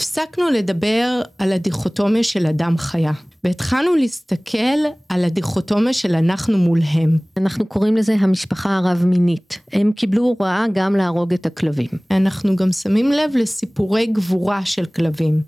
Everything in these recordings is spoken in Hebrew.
הפסקנו לדבר על הדיכוטומיה של אדם חיה, והתחלנו להסתכל על הדיכוטומיה של אנחנו מול הם. אנחנו קוראים לזה המשפחה הרב-מינית. הם קיבלו הוראה גם להרוג את הכלבים. אנחנו גם שמים לב לסיפורי גבורה של כלבים.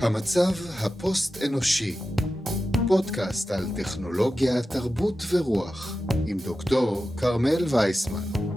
המצב הפוסט-אנושי פודקאסט על טכנולוגיה, תרבות ורוח עם דוקטור כרמל וייסמן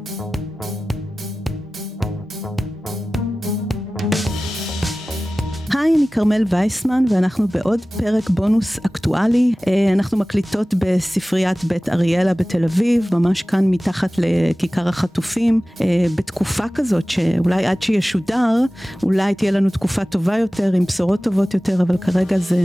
היי, אני כרמל וייסמן ואנחנו בעוד פרק בונוס אקטואלי. אה, אנחנו מקליטות בספריית בית אריאלה בתל אביב, ממש כאן מתחת לכיכר החטופים, אה, בתקופה כזאת שאולי עד שישודר, אולי תהיה לנו תקופה טובה יותר, עם בשורות טובות יותר, אבל כרגע זה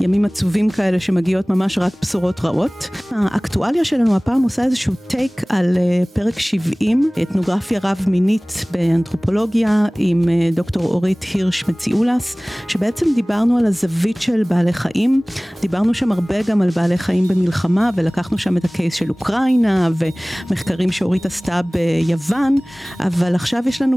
ימים עצובים כאלה שמגיעות ממש רק בשורות רעות. האקטואליה שלנו הפעם עושה איזשהו טייק על אה, פרק 70, אתנוגרפיה רב מינית באנתרופולוגיה, עם דוקטור אורית הירש מציאולס. שבעצם דיברנו על הזווית של בעלי חיים, דיברנו שם הרבה גם על בעלי חיים במלחמה ולקחנו שם את הקייס של אוקראינה ומחקרים שאורית עשתה ביוון, אבל עכשיו יש לנו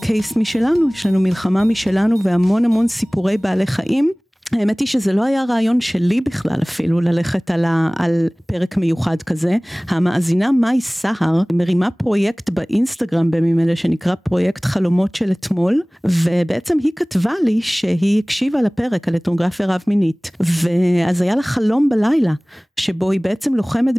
קייס משלנו, יש לנו מלחמה משלנו והמון המון סיפורי בעלי חיים. האמת היא שזה לא היה רעיון שלי בכלל אפילו ללכת על, ה, על פרק מיוחד כזה. המאזינה מאי סהר מרימה פרויקט באינסטגרם בימים אלה שנקרא פרויקט חלומות של אתמול, ובעצם היא כתבה לי שהיא הקשיבה לפרק על אתנוגרפיה רב מינית, ואז היה לה חלום בלילה, שבו היא בעצם לוחמת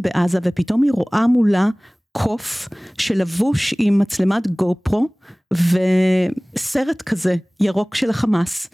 בעזה ופתאום היא רואה מולה קוף שלבוש עם מצלמת גו פרו וסרט כזה ירוק של החמאס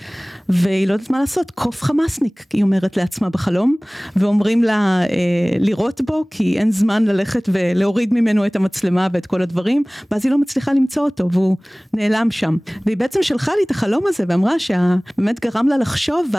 והיא לא יודעת מה לעשות קוף חמאסניק היא אומרת לעצמה בחלום ואומרים לה אה, לירות בו כי אין זמן ללכת ולהוריד ממנו את המצלמה ואת כל הדברים ואז היא לא מצליחה למצוא אותו והוא נעלם שם. והיא בעצם שלחה לי את החלום הזה ואמרה שבאמת גרם לה לחשוב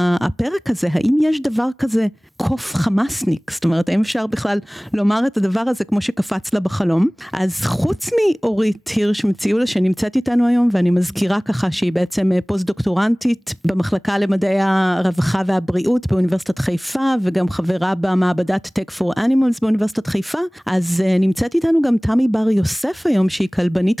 הפרק הזה האם יש דבר כזה קוף חמאסניק? זאת אומרת האם אפשר בכלל לומר את הדבר הזה כמו שקפץ לה בחלום? אז חוץ מאורית הירש מציעו לש שנמצאת איתנו היום ואני מזכירה ככה שהיא בעצם אה, פוסט דוקטורנטית במחלקה למדעי הרווחה והבריאות באוניברסיטת חיפה וגם חברה במעבדת Tech for Animals באוניברסיטת חיפה. אז uh, נמצאת איתנו גם תמי בר יוסף היום שהיא כלבנית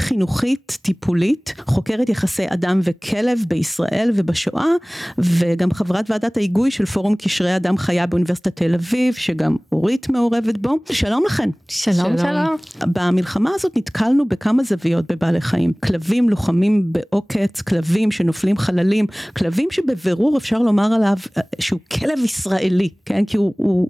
חינוכית טיפולית חוקרת יחסי אדם וכלב בישראל ובשואה וגם חברת ועדת ההיגוי של פורום קשרי אדם חיה באוניברסיטת תל אביב שגם אורית מעורבת בו. שלום לכן. שלום שלום, שלום. במלחמה הזאת נתקלנו בכמה זוויות בבעלי חיים. כלבים לוחמים בעוקץ, כלבים שנופלים חללים, כלבים שבבירור אפשר לומר עליו אה, שהוא כלב ישראלי, כן? כי הוא, הוא,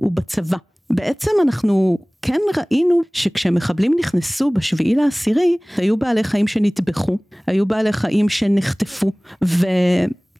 הוא בצבא. בעצם אנחנו כן ראינו שכשמחבלים נכנסו בשביעי לעשירי, היו בעלי חיים שנטבחו, היו בעלי חיים שנחטפו, ו...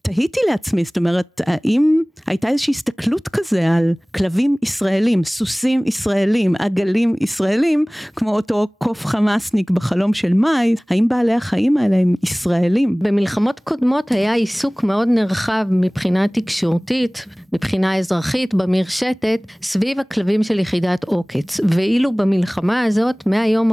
תהיתי לעצמי, זאת אומרת, האם הייתה איזושהי הסתכלות כזה על כלבים ישראלים, סוסים ישראלים, עגלים ישראלים, כמו אותו קוף חמאסניק בחלום של מאי, האם בעלי החיים האלה הם ישראלים? במלחמות קודמות היה עיסוק מאוד נרחב מבחינה תקשורתית, מבחינה אזרחית, במרשתת, סביב הכלבים של יחידת עוקץ, ואילו במלחמה הזאת, מהיום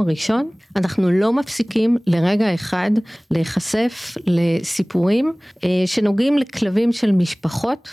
הראשון, אנחנו לא מפסיקים לרגע אחד להיחשף לסיפורים אה, שנוגעים לכלבים של משפחות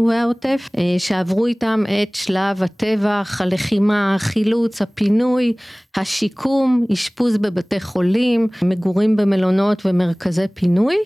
מיישובי העוטף, אה, שעברו איתם את שלב הטבח, הלחימה, החילוץ, הפינוי, השיקום, אשפוז בבתי חולים, מגורים במלונות ומרכזי פינוי,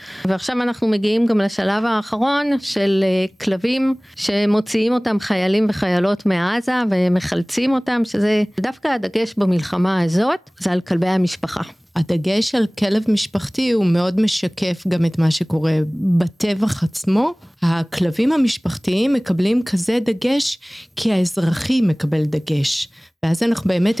ועכשיו אנחנו מגיעים גם לשלב האחרון של אה, כלבים שמוציאים אותם חיילים וחיילות מעזה ומחלצים אותם, שזה דווקא הדגש במלחמה הזאת, זה על כלבי המשפחה. הדגש על כלב משפחתי הוא מאוד משקף גם את מה שקורה בטבח עצמו. הכלבים המשפחתיים מקבלים כזה דגש כי האזרחי מקבל דגש. ואז אנחנו באמת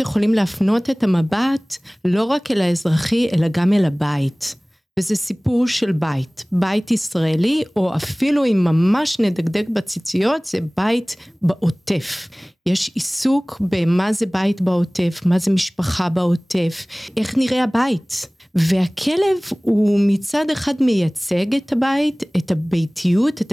יכולים להפנות את המבט לא רק אל האזרחי אלא גם אל הבית. וזה סיפור של בית, בית ישראלי, או אפילו אם ממש נדקדק בציציות, זה בית בעוטף. יש עיסוק במה זה בית בעוטף, מה זה משפחה בעוטף, איך נראה הבית. והכלב הוא מצד אחד מייצג את הבית, את הביתיות, את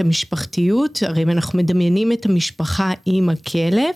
המשפחתיות, הרי אם אנחנו מדמיינים את המשפחה עם הכלב,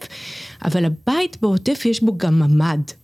אבל הבית בעוטף יש בו גם ממ"ד.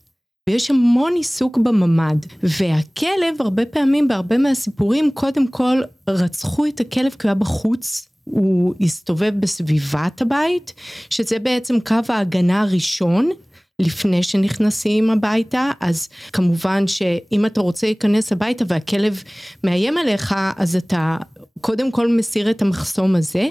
ויש המון עיסוק בממ"ד, והכלב הרבה פעמים בהרבה מהסיפורים קודם כל רצחו את הכלב כי הוא היה בחוץ, הוא הסתובב בסביבת הבית, שזה בעצם קו ההגנה הראשון לפני שנכנסים הביתה, אז כמובן שאם אתה רוצה להיכנס הביתה והכלב מאיים עליך, אז אתה קודם כל מסיר את המחסום הזה,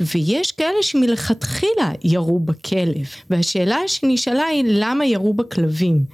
ויש כאלה שמלכתחילה ירו בכלב, והשאלה שנשאלה היא למה ירו בכלבים.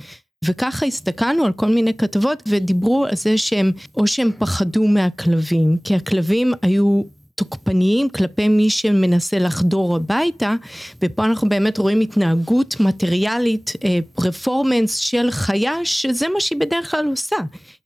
וככה הסתכלנו על כל מיני כתבות ודיברו על זה שהם, או שהם פחדו מהכלבים, כי הכלבים היו תוקפניים כלפי מי שמנסה לחדור הביתה, ופה אנחנו באמת רואים התנהגות מטריאלית, פרפורמנס של חיה, שזה מה שהיא בדרך כלל עושה.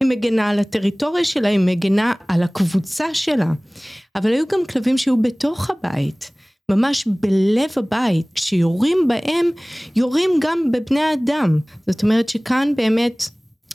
היא מגנה על הטריטוריה שלה, היא מגנה על הקבוצה שלה. אבל היו גם כלבים שהיו בתוך הבית. ממש בלב הבית, כשיורים בהם, יורים גם בבני אדם. זאת אומרת שכאן באמת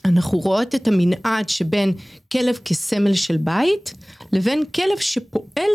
אנחנו רואות את המנעד שבין כלב כסמל של בית, לבין כלב שפועל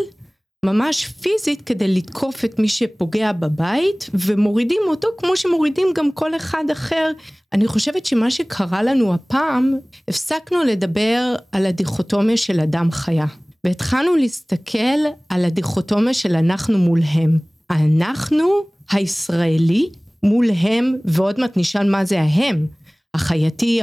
ממש פיזית כדי לתקוף את מי שפוגע בבית, ומורידים אותו כמו שמורידים גם כל אחד אחר. אני חושבת שמה שקרה לנו הפעם, הפסקנו לדבר על הדיכוטומיה של אדם חיה. והתחלנו להסתכל על הדיכוטומיה של אנחנו מול הם. אנחנו הישראלי מול הם, ועוד מעט נשאל מה זה ההם. החייתי,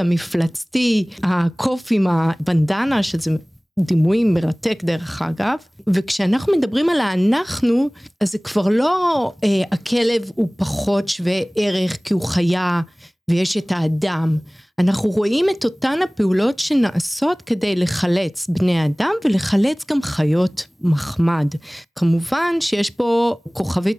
המפלצתי, הקוף עם הבנדנה, שזה דימוי מרתק דרך אגב, וכשאנחנו מדברים על האנחנו, אז זה כבר לא אה, הכלב הוא פחות שווה ערך כי הוא חיה ויש את האדם. אנחנו רואים את אותן הפעולות שנעשות כדי לחלץ בני אדם ולחלץ גם חיות מחמד. כמובן שיש פה כוכבית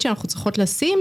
שאנחנו צריכות לשים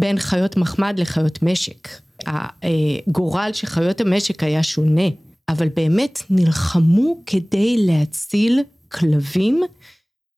בין חיות מחמד לחיות משק. הגורל של חיות המשק היה שונה, אבל באמת נלחמו כדי להציל כלבים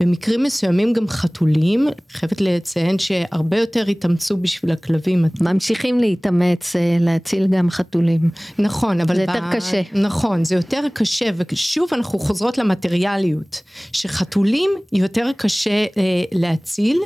במקרים מסוימים גם חתולים, חייבת לציין שהרבה יותר התאמצו בשביל הכלבים. ממשיכים להתאמץ אה, להציל גם חתולים. נכון, אבל... זה יותר ב... קשה. נכון, זה יותר קשה, ושוב אנחנו חוזרות למטריאליות, שחתולים יותר קשה אה, להציל,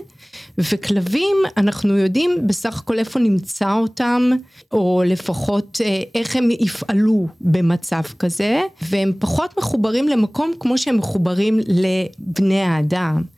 וכלבים אנחנו יודעים בסך הכל איפה נמצא אותם, או לפחות אה, איך הם יפעלו במצב כזה, והם פחות מחוברים למקום כמו שהם מחוברים לבני האדם.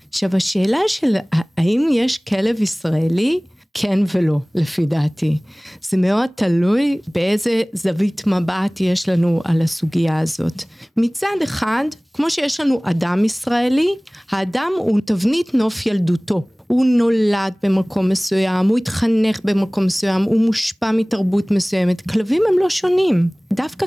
עכשיו השאלה של האם יש כלב ישראלי? כן ולא, לפי דעתי. זה מאוד תלוי באיזה זווית מבט יש לנו על הסוגיה הזאת. מצד אחד, כמו שיש לנו אדם ישראלי, האדם הוא תבנית נוף ילדותו. הוא נולד במקום מסוים, הוא התחנך במקום מסוים, הוא מושפע מתרבות מסוימת. כלבים הם לא שונים. דווקא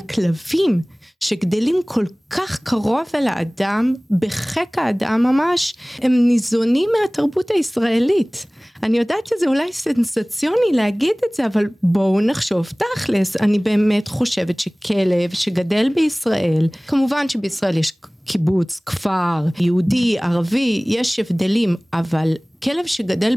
כלבים שגדלים כל כך קרוב אל האדם, בחיק האדם ממש, הם ניזונים מהתרבות הישראלית. אני יודעת שזה אולי סנסציוני להגיד את זה, אבל בואו נחשוב תכלס. אני באמת חושבת שכלב שגדל בישראל, כמובן שבישראל יש קיבוץ, כפר, יהודי, ערבי, יש הבדלים, אבל כלב שגדל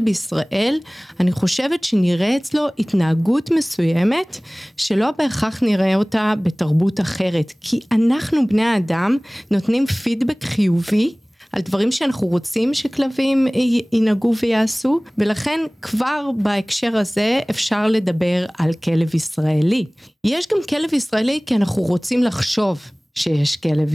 בישראל, אני חושבת שנראה אצלו התנהגות מסוימת שלא בהכרח נראה אותה בתרבות אחרת. כי אנחנו בני האדם נותנים פידבק חיובי על דברים שאנחנו רוצים שכלבים ינהגו ויעשו, ולכן כבר בהקשר הזה אפשר לדבר על כלב ישראלי. יש גם כלב ישראלי כי אנחנו רוצים לחשוב שיש כלב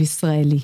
ישראלי.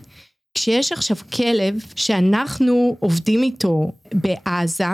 כשיש עכשיו כלב שאנחנו עובדים איתו בעזה,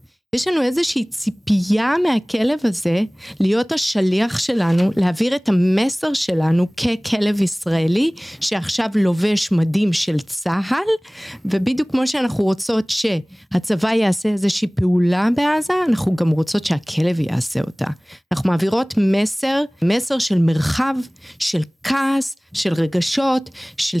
יש לנו איזושהי ציפייה מהכלב הזה להיות השליח שלנו, להעביר את המסר שלנו ככלב ישראלי שעכשיו לובש מדים של צה"ל ובדיוק כמו שאנחנו רוצות שהצבא יעשה איזושהי פעולה בעזה, אנחנו גם רוצות שהכלב יעשה אותה. אנחנו מעבירות מסר, מסר של מרחב, של כעס, של רגשות, של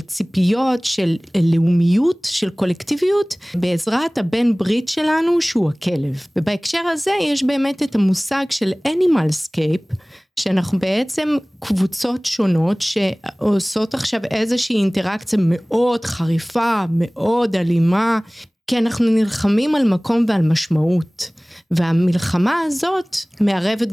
ציפיות, של לאומיות, של קולקטיביות, בעזרת הבן ברית שלנו שהוא הכלב. ובהקשר הזה יש באמת את המושג של Animalscape, שאנחנו בעצם קבוצות שונות שעושות עכשיו איזושהי אינטראקציה מאוד חריפה, מאוד אלימה, כי אנחנו נלחמים על מקום ועל משמעות. והמלחמה הזאת מערבת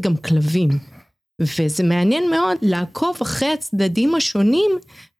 גם כלבים. וזה מעניין מאוד לעקוב אחרי הצדדים השונים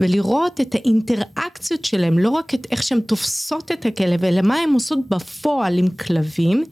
ולראות את האינטראקציות שלהם, לא רק את איך שהן תופסות את הכלב, אלא מה הן עושות בפועל עם כלבים,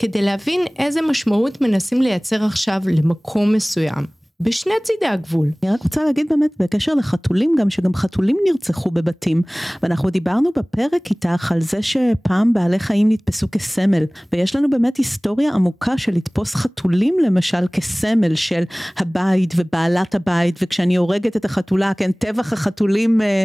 כדי להבין איזה משמעות מנסים לייצר עכשיו למקום מסוים. בשני צידי הגבול. אני רק רוצה להגיד באמת בקשר לחתולים גם, שגם חתולים נרצחו בבתים. ואנחנו דיברנו בפרק איתך על זה שפעם בעלי חיים נתפסו כסמל. ויש לנו באמת היסטוריה עמוקה של לתפוס חתולים למשל כסמל של הבית ובעלת הבית, וכשאני הורגת את החתולה, כן, טבח החתולים אה,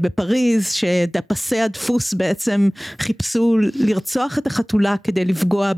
בפריז, שדפסי הדפוס בעצם חיפשו לרצוח את החתולה כדי לפגוע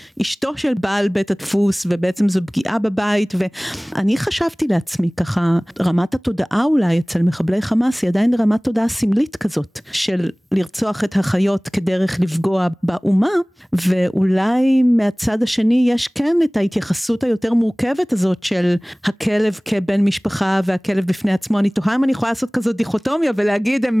באשתו של בעל בית הדפוס, ובעצם זו פגיעה בבית, ואני חשבתי לעצמי ככה, רמת התודעה אולי אצל מחבלי חמאס היא עדיין רמת תודעה סמלית כזאת, של לרצוח את החיות כדרך לפגוע באומה, ואולי מהצד השני יש כן את ההתייחסות היותר מורכבת הזאת של הכלב כבן משפחה והכלב בפני עצמו, אני תוהה אם אני יכולה לעשות כזאת דיכוטומיה ולהגיד הם,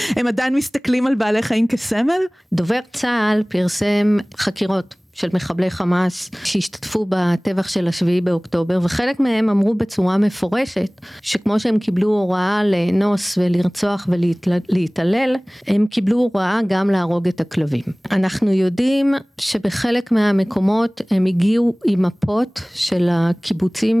הם עדיין מסתכלים על בעלי חיים כסמל? דובר צה"ל פרסם חקירות של מחבלי חמאס שהשתתפו בטבח של השביעי באוקטובר וחלק מהם אמרו בצורה מפורשת שכמו שהם קיבלו הוראה לאנוס ולרצוח ולהתעלל הם קיבלו הוראה גם להרוג את הכלבים. אנחנו יודעים שבחלק מהמקומות הם הגיעו עם מפות של הקיבוצים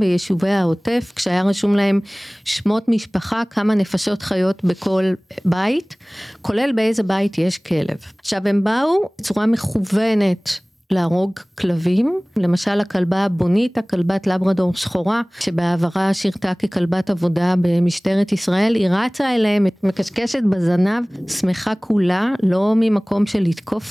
ויישובי העוטף כשהיה רשום להם שמות משפחה כמה נפשות חיות בכל בית כולל באיזה בית יש כלב. עכשיו הם באו בצורה מכוונת להרוג כלבים, למשל הכלבה הבוניטה, כלבת לברדור שחורה, שבעברה שירתה ככלבת עבודה במשטרת ישראל, היא רצה אליהם, מקשקשת בזנב, שמחה כולה, לא ממקום של לתקוף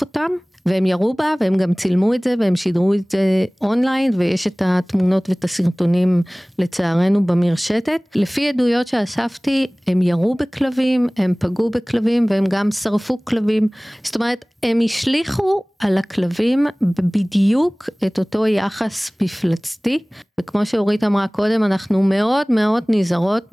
אותם. והם ירו בה והם גם צילמו את זה והם שידרו את זה אונליין ויש את התמונות ואת הסרטונים לצערנו במרשתת. לפי עדויות שאספתי הם ירו בכלבים, הם פגעו בכלבים והם גם שרפו כלבים. זאת אומרת הם השליכו על הכלבים בדיוק את אותו יחס מפלצתי וכמו שאורית אמרה קודם אנחנו מאוד מאוד נזהרות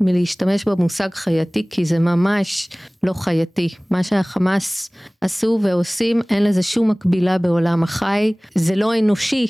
מלהשתמש במושג חייתי כי זה ממש לא חייתי מה שהחמאס עשו ועושים אין לזה שום מקבילה בעולם החי זה לא אנושי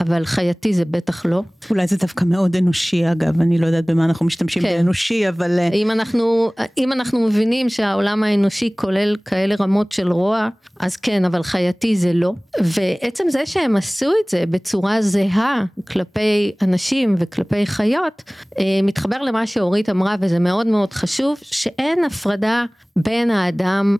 אבל חייתי זה בטח לא. אולי זה דווקא מאוד אנושי אגב, אני לא יודעת במה אנחנו משתמשים כן. באנושי, אבל... אה, אם אנחנו, אם אנחנו מבינים שהעולם האנושי כולל כאלה רמות של רוע, אז כן, אבל חייתי זה לא. ועצם זה שהם עשו את זה בצורה זהה כלפי אנשים וכלפי חיות, אה, מתחבר למה שאורית אמרה, וזה מאוד מאוד חשוב, שאין הפרדה בין האדם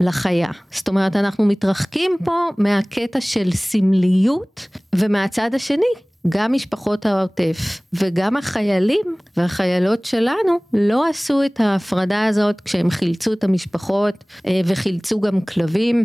לחיה. זאת אומרת, אנחנו מתרחקים פה מהקטע של סמליות, ומהצד השני, גם משפחות העוטף וגם החיילים והחיילות שלנו לא עשו את ההפרדה הזאת כשהם חילצו את המשפחות אה, וחילצו גם כלבים.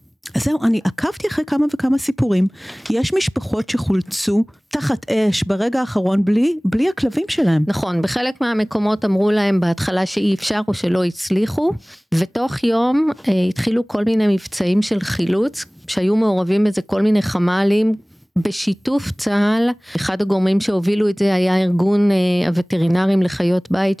זהו, אני עקבתי אחרי כמה וכמה סיפורים. יש משפחות שחולצו תחת אש ברגע האחרון בלי, בלי הכלבים שלהם. נכון, בחלק מהמקומות אמרו להם בהתחלה שאי אפשר או שלא הצליחו, ותוך יום אה, התחילו כל מיני מבצעים של חילוץ, שהיו מעורבים בזה כל מיני חמ"לים, בשיתוף צה"ל, אחד הגורמים שהובילו את זה היה ארגון אה, הווטרינרים לחיות בית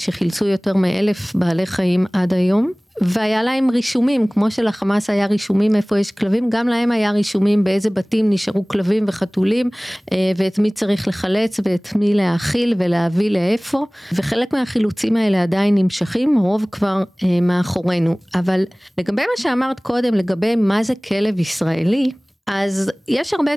שחילצו יותר מאלף בעלי חיים עד היום. והיה להם רישומים, כמו שלחמאס היה רישומים איפה יש כלבים, גם להם היה רישומים באיזה בתים נשארו כלבים וחתולים, אה, ואת מי צריך לחלץ ואת מי להאכיל ולהביא לאיפה, וחלק מהחילוצים האלה עדיין נמשכים, רוב כבר אה, מאחורינו. אבל לגבי מה שאמרת קודם, לגבי מה זה כלב ישראלי, אז יש הרבה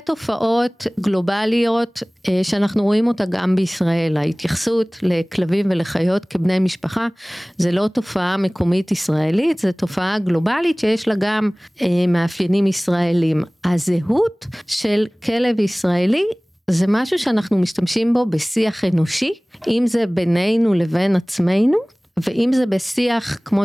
תופעות גלובליות אה, שאנחנו רואים אותה גם בישראל, ההתייחסות לכלבים ולחיות כבני משפחה זה לא תופעה מקומית ישראלית, זה תופעה גלובלית שיש לה גם אה, מאפיינים ישראלים. הזהות של כלב ישראלי זה משהו שאנחנו משתמשים בו בשיח אנושי, אם זה בינינו לבין עצמנו. ואם זה בשיח, כמו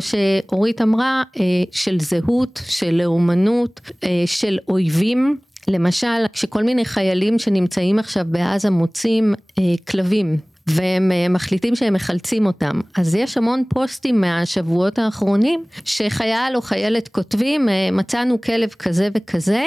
שאורית אמרה, אה, של זהות, של לאומנות, אה, של אויבים, למשל, כשכל מיני חיילים שנמצאים עכשיו בעזה מוצאים אה, כלבים והם מחליטים שהם מחלצים אותם. אז יש המון פוסטים מהשבועות האחרונים שחייל או חיילת כותבים מצאנו כלב כזה וכזה,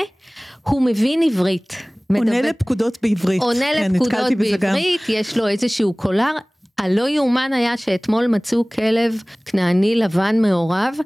הוא מבין עברית. עונה לפקודות בעברית. עונה כן, לפקודות בעברית, יש לו איזשהו קולר, הלא יאומן היה שאתמול מצאו כלב כנעני לבן מעורב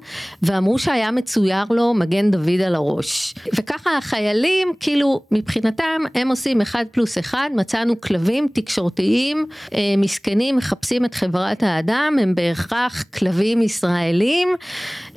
ואמרו שהיה מצויר לו מגן דוד על הראש. וככה החיילים כאילו מבחינתם הם עושים אחד פלוס אחד מצאנו כלבים תקשורתיים אה, מסכנים מחפשים את חברת האדם הם בהכרח כלבים ישראלים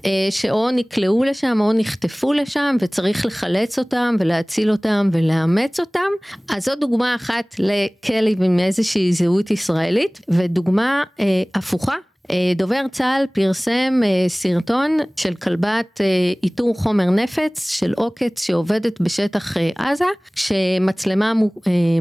אה, שאו נקלעו לשם או נחטפו לשם וצריך לחלץ אותם ולהציל אותם ולאמץ אותם אז זו דוגמה אחת לכלב עם איזושהי זהות ישראלית. ודוגמה אה, הפוכה אה, דובר צה"ל פרסם אה, סרטון של כלבת אה, איתור חומר נפץ של עוקץ שעובדת בשטח עזה, שמצלמה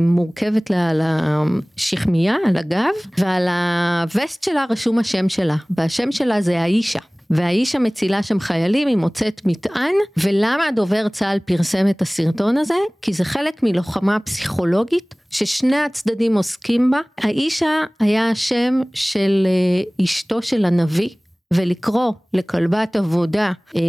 מורכבת לה על השכמיה, על הגב, ועל הווסט שלה רשום השם שלה, והשם שלה זה האישה. והאיש המצילה שם חיילים, היא מוצאת מטען, ולמה דובר צה"ל פרסם את הסרטון הזה? כי זה חלק מלוחמה פסיכולוגית ששני הצדדים עוסקים בה. האישה היה השם של אה, אשתו של הנביא. ולקרוא לכלבת עבודה אה,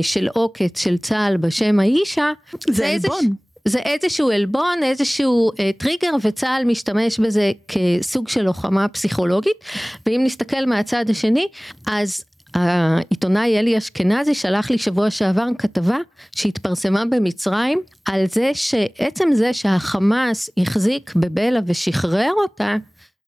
של עוקץ של צה"ל בשם האישה, זה עלבון. זה איזשהו עלבון, איזשהו אה, טריגר וצה"ל משתמש בזה כסוג של לוחמה פסיכולוגית ואם נסתכל מהצד השני אז העיתונאי אלי אשכנזי שלח לי שבוע שעבר כתבה שהתפרסמה במצרים על זה שעצם זה שהחמאס החזיק בבלה ושחרר אותה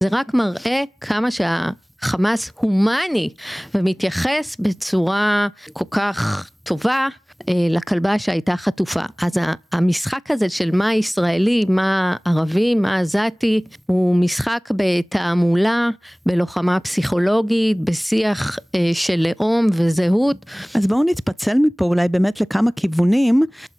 זה רק מראה כמה שהחמאס הומני ומתייחס בצורה כל כך טובה לכלבה שהייתה חטופה. אז המשחק הזה של מה ישראלי, מה ערבי, מה עזתי, הוא משחק בתעמולה, בלוחמה פסיכולוגית, בשיח אה, של לאום וזהות. אז בואו נתפצל מפה אולי באמת לכמה כיוונים.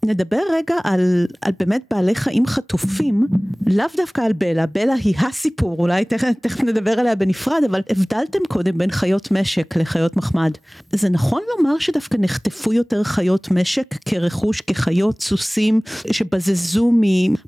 נדבר רגע על, על באמת בעלי חיים חטופים, לאו דווקא על בלה, בלה היא הסיפור, אולי תכף, תכף נדבר עליה בנפרד, אבל הבדלתם קודם בין חיות משק לחיות מחמד. זה נכון לומר שדווקא נחטפו יותר חיות משק כרכוש, כחיות, סוסים שבזזו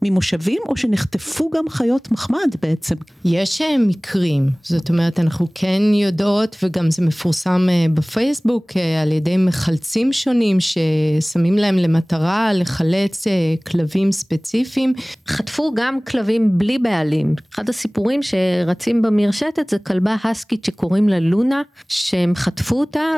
ממושבים, או שנחטפו גם חיות מחמד בעצם? יש אה, מקרים, זאת אומרת אנחנו כן יודעות וגם זה מפורסם אה, בפייסבוק אה, על ידי מחלצים שונים ששמים להם למטרה לחלץ כלבים ספציפיים. חטפו גם כלבים בלי בעלים. אחד הסיפורים שרצים במרשתת זה כלבה הסקית שקוראים לה לונה, שהם חטפו אותה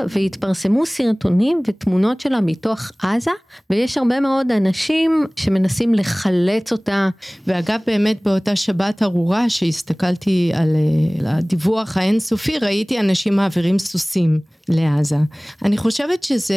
והתפרסמו סרטונים ותמונות שלה מתוך בתוך עזה, ויש הרבה מאוד אנשים שמנסים לחלץ אותה. ואגב, באמת באותה שבת ארורה שהסתכלתי על, על אה, הדיווח האינסופי, ראיתי אנשים מעבירים סוסים לעזה. אני חושבת שזה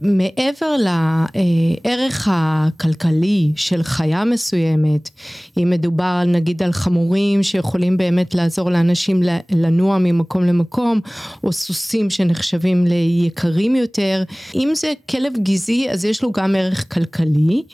מעבר לערך הכלכלי של חיה מסוימת, אם מדובר נגיד על חמורים שיכולים באמת לעזור לאנשים לנוע ממקום למקום, או סוסים שנחשבים ליקרים יותר, אם זה כלב גזעי אז יש לו גם ערך כלכלי.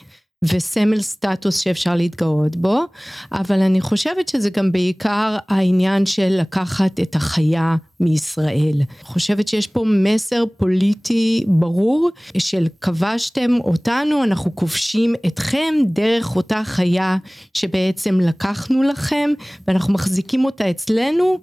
וסמל סטטוס שאפשר להתגאות בו, אבל אני חושבת שזה גם בעיקר העניין של לקחת את החיה מישראל. חושבת שיש פה מסר פוליטי ברור של כבשתם אותנו, אנחנו כובשים אתכם דרך אותה חיה שבעצם לקחנו לכם ואנחנו מחזיקים אותה אצלנו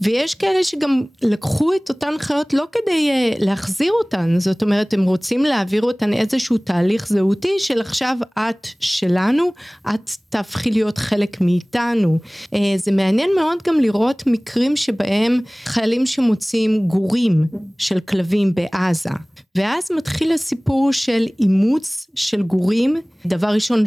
ויש כאלה שגם לקחו את אותן חיות לא כדי uh, להחזיר אותן, זאת אומרת הם רוצים להעביר אותן איזשהו תהליך זהותי של עכשיו את שלנו, את תהפכי להיות חלק מאיתנו. Uh, זה מעניין מאוד גם לראות מקרים שבהם חיילים חיילים שמוצאים גורים של כלבים בעזה. ואז מתחיל הסיפור של אימוץ של גורים. דבר ראשון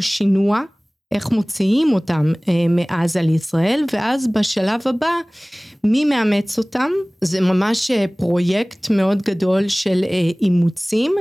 שינוע איך מוציאים אותם אה, מעזה לישראל ואז בשלב הבא מי מאמץ אותם זה ממש אה, פרויקט מאוד גדול של אה, אימוצים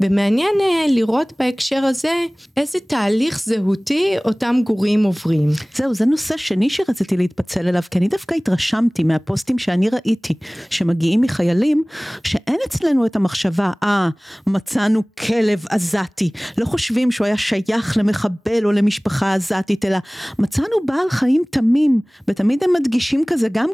ומעניין אה, לראות בהקשר הזה איזה תהליך זהותי אותם גורים עוברים. זהו זה נושא שני שרציתי להתפצל אליו כי אני דווקא התרשמתי מהפוסטים שאני ראיתי שמגיעים מחיילים שאין אצלנו את המחשבה אה מצאנו כלב עזתי לא חושבים שהוא היה שייך למחבל או למשפחה עזתית אלא מצאנו בעל חיים תמים ותמיד הם מדגישים כזה גם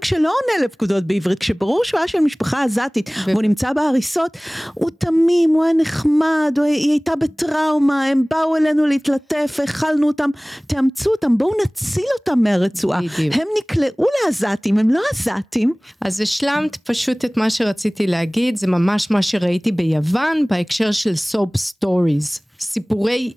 כשלא לא עונה לפקודות בעברית, כשברור שהוא היה של משפחה עזתית. והוא נמצא בהריסות, הוא תמים, הוא היה נחמד, הוא, היא הייתה בטראומה, הם באו אלינו להתלטף, אכלנו אותם, תאמצו אותם, בואו נציל אותם מהרצועה. בדיוק. הם נקלעו לעזתים, הם לא עזתים. אז השלמת פשוט את מה שרציתי להגיד, זה ממש מה שראיתי ביוון, בהקשר של sob stories. סיפורי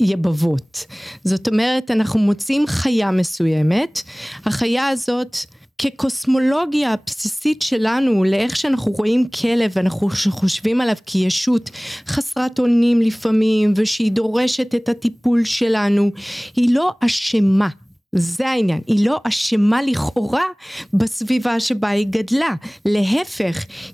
יבבות. זאת אומרת, אנחנו מוצאים חיה מסוימת, החיה הזאת כקוסמולוגיה הבסיסית שלנו לאיך שאנחנו רואים כלב ואנחנו חושבים עליו כישות חסרת אונים לפעמים ושהיא דורשת את הטיפול שלנו היא לא אשמה זה העניין, היא לא אשמה לכאורה בסביבה שבה היא גדלה, להפך,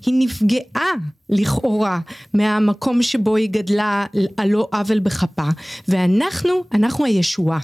היא נפגעה לכאורה מהמקום שבו היא גדלה על לא עוול בכפה, ואנחנו, אנחנו הישועה.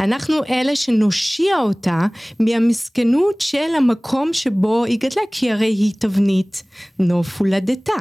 אנחנו אלה שנושיע אותה מהמסכנות של המקום שבו היא גדלה, כי הרי היא תבנית נוף הולדתה.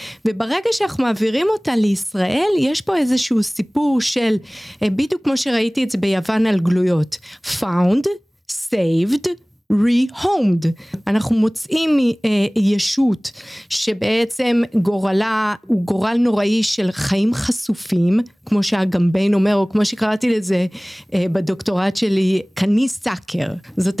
וברגע שאנחנו מעבירים אותה לישראל, יש פה איזשהו סיפור של, אה, בדיוק כמו שראיתי את זה ביוון על גלויות, found, saved, re-homed. אנחנו מוצאים אה, ישות שבעצם גורלה הוא גורל נוראי של חיים חשופים, כמו שהגמביין אומר, או כמו שקראתי לזה אה, בדוקטורט שלי, קני סאקר. זאת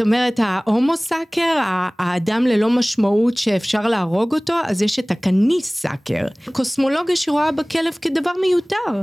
אומרת, ההומו סאקר, האדם ללא משמעות שאפשר להרוג אותו, אז יש את הקני סאקר. קוסמולוגיה שרואה בכלב כדבר מיותר.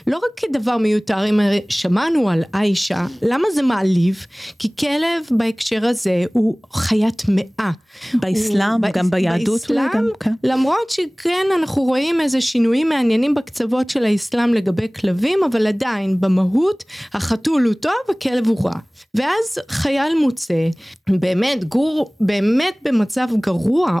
לא רק כדבר מיותר, אם שמענו על איישה, למה זה מעליב? כי כלב בהקשר הזה הוא חיית מאה. באסלאם, הוא, גם ביהדות באסלאם, גם, כן. למרות שכן אנחנו רואים איזה שינויים מעניינים בקצוות של האסלאם לגבי כלבים, אבל עדיין במהות החתול הוא טוב, הכלב הוא רע. ואז חייל מוצא, באמת גור באמת במצב גרוע,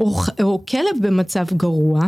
או, או כלב במצב גרוע,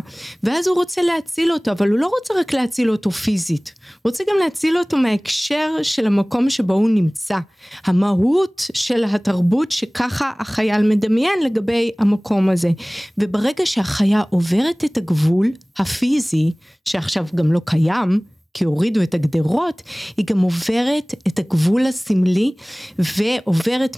ואז הוא רוצה להציל אותו, אבל הוא לא רוצה רק להציל אותו פיזית, הוא רוצה גם להציל אותו מההקשר של המקום שבו הוא נמצא. המהות של התרבות שככה החייל מדמיין לגבי המקום הזה. וברגע שהחיה עוברת את הגבול הפיזי, שעכשיו גם לא קיים, כי הורידו את הגדרות, היא גם עוברת את הגבול הסמלי ועוברת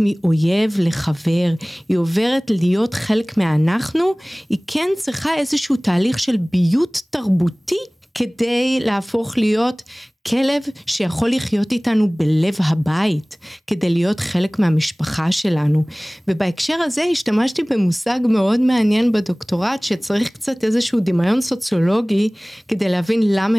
מאויב לחבר, היא עוברת להיות חלק מהאנחנו, היא כן צריכה איזשהו תהליך של ביות תרבותי כדי להפוך להיות כלב שיכול לחיות איתנו בלב הבית, כדי להיות חלק מהמשפחה שלנו. ובהקשר הזה השתמשתי במושג מאוד מעניין בדוקטורט, שצריך קצת איזשהו דמיון סוציולוגי כדי להבין למה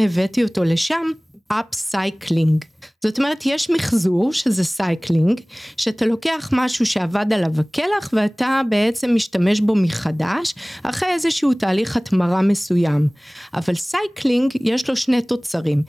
הבאתי אותו לשם, upcycling. זאת אומרת יש מחזור שזה cycling שאתה לוקח משהו שעבד עליו הכלח ואתה בעצם משתמש בו מחדש אחרי איזשהו תהליך התמרה מסוים אבל cycling יש לו שני תוצרים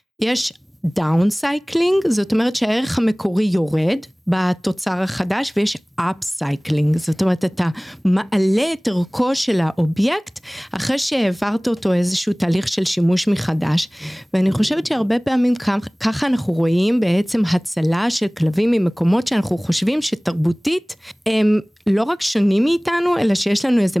יש downcycling, זאת אומרת שהערך המקורי יורד בתוצר החדש ויש upcycling, זאת אומרת אתה מעלה את ערכו של האובייקט אחרי שהעברת אותו איזשהו תהליך של שימוש מחדש. ואני חושבת שהרבה פעמים ככה אנחנו רואים בעצם הצלה של כלבים ממקומות שאנחנו חושבים שתרבותית הם לא רק שונים מאיתנו, אלא שיש לנו איזה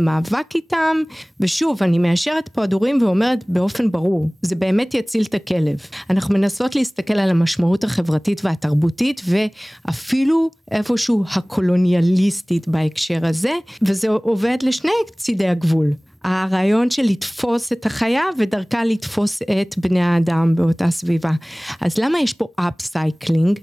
מאבק איתם, ושוב, אני מאשרת פה הדורים ואומרת באופן ברור, זה באמת יציל את הכלב. אנחנו מנסות להסתכל על המשמעות החברתית והתרבותית, ואפילו איפשהו הקולוניאליסטית בהקשר הזה, וזה עובד לשני צידי הגבול. הרעיון של לתפוס את החיה ודרכה לתפוס את בני האדם באותה סביבה. אז למה יש פה upcycling?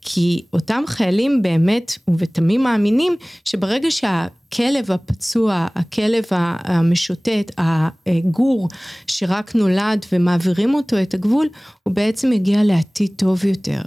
כי אותם חיילים באמת ובתמים מאמינים שברגע שהכלב הפצוע, הכלב המשוטט, הגור שרק נולד ומעבירים אותו את הגבול, הוא בעצם מגיע לעתיד טוב יותר.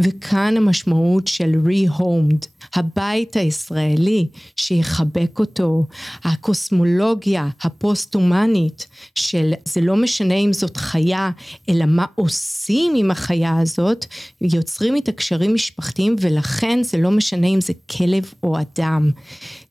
וכאן המשמעות של re-homed, הבית הישראלי שיחבק אותו, הקוסמולוגיה הפוסט-הומנית של זה לא משנה אם זאת חיה, אלא מה עושים עם החיה הזאת, יוצרים איתה קשרים משפחתיים ולכן זה לא משנה אם זה כלב או אדם.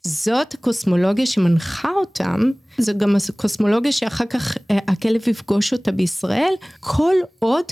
זאת הקוסמולוגיה שמנחה אותם, זו גם הקוסמולוגיה שאחר כך אה, הכלב יפגוש אותה בישראל, כל עוד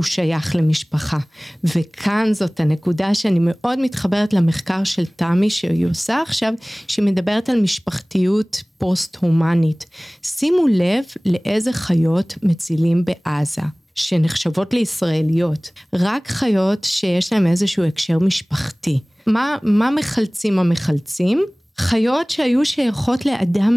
הוא שייך למשפחה. וכאן זאת הנקודה שאני מאוד מתחברת למחקר של תמי שהיא עושה עכשיו, שהיא מדברת על משפחתיות פוסט-הומנית. שימו לב לאיזה חיות מצילים בעזה. שנחשבות לישראליות, רק חיות שיש להן איזשהו הקשר משפחתי. מה, מה מחלצים המחלצים? חיות שהיו שייכות לאדם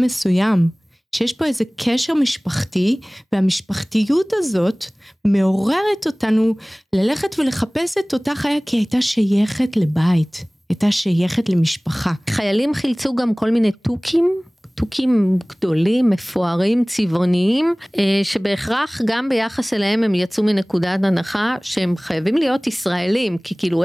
מסוים, שיש פה איזה קשר משפחתי, והמשפחתיות הזאת מעוררת אותנו ללכת ולחפש את אותה חיה כי הייתה שייכת לבית. הייתה שייכת למשפחה. חיילים חילצו גם כל מיני תוכים תוכים גדולים, מפוארים, צבעוניים, אה, שבהכרח גם ביחס אליהם הם יצאו מנקודת הנחה שהם חייבים להיות ישראלים, כי כאילו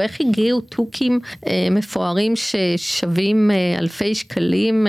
איך הגיעו תוכים אה, מפוארים ששווים אה, אלפי שקלים,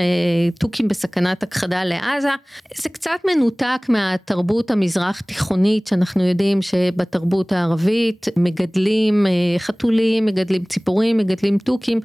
תוכים בסכנת הכחדה לעזה, זה קצת מנותק מהתרבות המזרח תיכונית שאנחנו יודעים שבתרבות הערבית מגדלים חתולים, מגדלים ציפורים, מגדלים תוכים,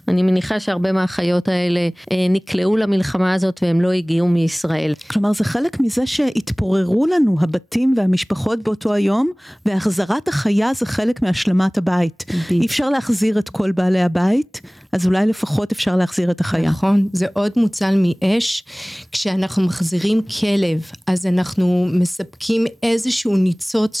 אני מניחה שהרבה מהחיות האלה נקלעו למלחמה הזו הזאת והם לא הגיעו מישראל. כלומר זה חלק מזה שהתפוררו לנו הבתים והמשפחות באותו היום, והחזרת החיה זה חלק מהשלמת הבית. אי אפשר להחזיר את כל בעלי הבית, אז אולי לפחות אפשר להחזיר את החיה. נכון, זה עוד מוצל מאש. כשאנחנו מחזירים כלב, אז אנחנו מספקים איזשהו ניצוץ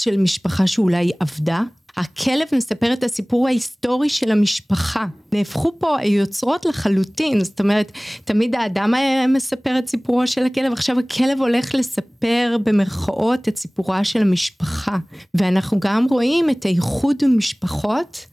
של משפחה שאולי עבדה. הכלב מספר את הסיפור ההיסטורי של המשפחה. נהפכו פה היוצרות לחלוטין, זאת אומרת, תמיד האדם היה מספר את סיפורו של הכלב, עכשיו הכלב הולך לספר במרכאות את סיפורה של המשפחה. ואנחנו גם רואים את האיחוד במשפחות.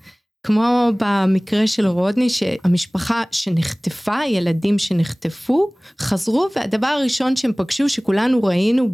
כמו במקרה של רודני שהמשפחה שנחטפה, ילדים שנחטפו, חזרו והדבר הראשון שהם פגשו שכולנו ראינו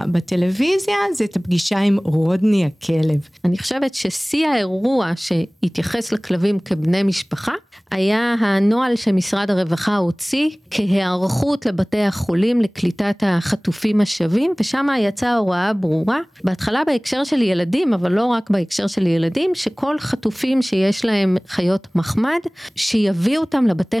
בטלוויזיה זה את הפגישה עם רודני הכלב. אני חושבת ששיא האירוע שהתייחס לכלבים כבני משפחה היה הנוהל שמשרד הרווחה הוציא כהיערכות לבתי החולים לקליטת החטופים השבים ושם יצאה הוראה ברורה בהתחלה בהקשר של ילדים אבל לא רק בהקשר של ילדים שכל חטופים שיש להם חיות מחמד, שיביאו אותם לבתי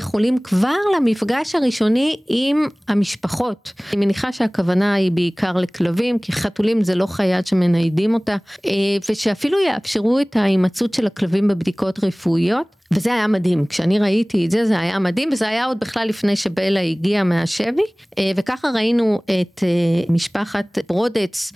חולים כבר למפגש הראשוני עם המשפחות. אני מניחה שהכוונה היא בעיקר לכלבים, כי חתולים זה לא חייד שמניידים אותה, אה, ושאפילו יאפשרו את ההימצאות של הכלבים בבדיקות רפואיות. וזה היה מדהים, כשאני ראיתי את זה זה היה מדהים וזה היה עוד בכלל לפני שבלה הגיעה מהשבי אה, וככה ראינו את אה, משפחת ברודץ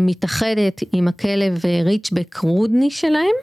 מתאחדת עם הכלב ריצ'בק רודני שלהם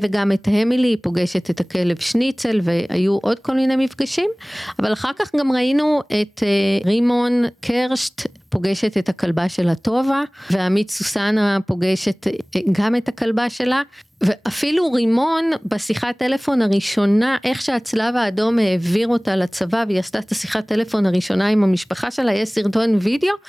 וגם את המילי, היא פוגשת את הכלב שניצל והיו עוד כל מיני מפגשים, אבל אחר כך גם ראינו את אה, רימון קרשט פוגשת את הכלבה של הטובה, ועמית סוסנה פוגשת אה, גם את הכלבה שלה, ואפילו רימון בשיחת טלפון הראשונה, איך שהצלב האדום העביר אותה לצבא והיא עשתה את השיחת טלפון הראשונה עם המשפחה שלה, יש סרטון וידאו,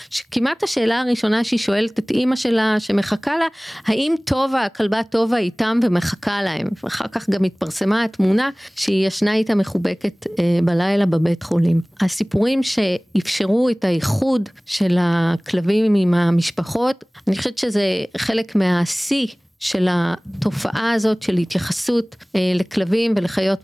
שכמעט השאלה הראשונה שהיא שואלת את אימא שלה שמחכה לה, האם טובה, הכלבה טובה איתם ומחכה להם, ואחר כך גם התפרסמה התמונה שהיא ישנה איתה מחובקת אה, בלילה בבית חולים. הסיפורים שאפשרו את האיחוד של הכלבים עם המשפחות, אני חושבת שזה חלק מהשיא של התופעה הזאת של התייחסות אה, לכלבים ולחיות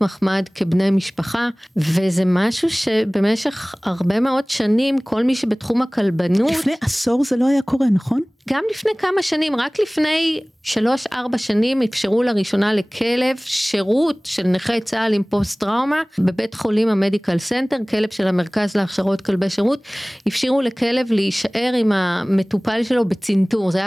מחמד כבני משפחה וזה משהו שבמשך הרבה מאוד שנים כל מי שבתחום הכלבנות לפני עשור זה לא היה קורה נכון? גם לפני כמה שנים, רק לפני שלוש ארבע שנים אפשרו לראשונה לכלב שירות של נכי צה"ל עם פוסט טראומה בבית חולים המדיקל סנטר, כלב של המרכז להכשרות כלבי שירות, אפשרו לכלב להישאר עם המטופל שלו בצנתור, זה היה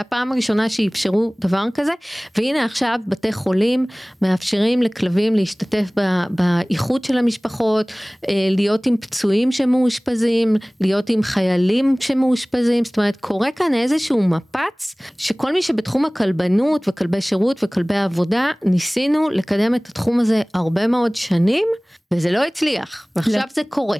הפעם הראשונה שאפשרו דבר כזה, והנה עכשיו בתי חולים מאפשרים לכלבים להשתתף באיחוד של המשפחות, אה, להיות עם פצועים שמאושפזים, להיות עם חיילים שמאושפזים, זאת אומרת קורה כאן איזשהו. מפץ שכל מי שבתחום הכלבנות וכלבי שירות וכלבי עבודה ניסינו לקדם את התחום הזה הרבה מאוד שנים וזה לא הצליח ועכשיו זה קורה.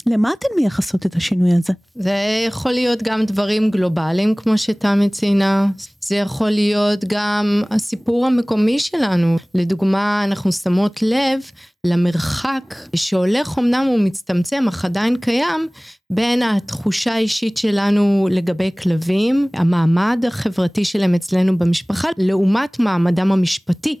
למה אתן מייחסות את השינוי הזה? זה יכול להיות גם דברים גלובליים כמו שתמי ציינה, זה יכול להיות גם הסיפור המקומי שלנו. לדוגמה, אנחנו שמות לב למרחק שהולך אמנם הוא מצטמצם אך עדיין קיים בין התחושה האישית שלנו לגבי כלבים, המעמד החברתי שלהם אצלנו במשפחה, לעומת מעמדם המשפטי,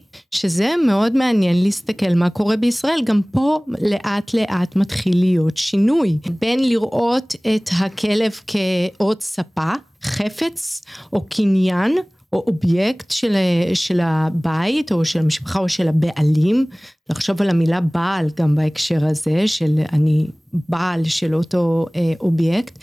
שזה מאוד מעניין להסתכל מה קורה בישראל, גם פה לאט לאט מתחיל להיות שינוי, בין לראות את הכלב כעוד ספה, חפץ או קניין או אובייקט של, של הבית או של המשפחה או של הבעלים, לחשוב על המילה בעל גם בהקשר הזה של אני בעל של אותו אה, אובייקט,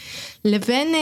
לבין אה,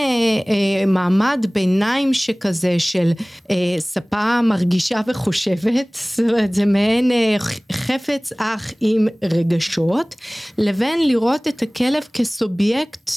אה, מעמד ביניים שכזה של אה, ספה מרגישה וחושבת, זאת אומרת זה מעין אה, חפץ אך עם רגשות, לבין לראות את הכלב כסובייקט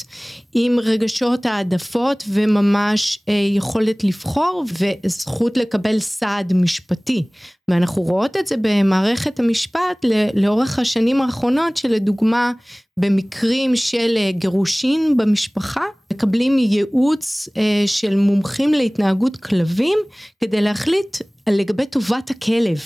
עם רגשות העדפות וממש אה, יכולת לבחור וזכות לקבל סעד משפטי. ואנחנו רואות את זה במערכת המשפט לאורך השנים האחרונות שלדוגמה במקרים של אה, גירושין במשפחה מקבלים ייעוץ אה, של מומחים להתנהגות כלבים כדי להחליט לגבי טובת הכלב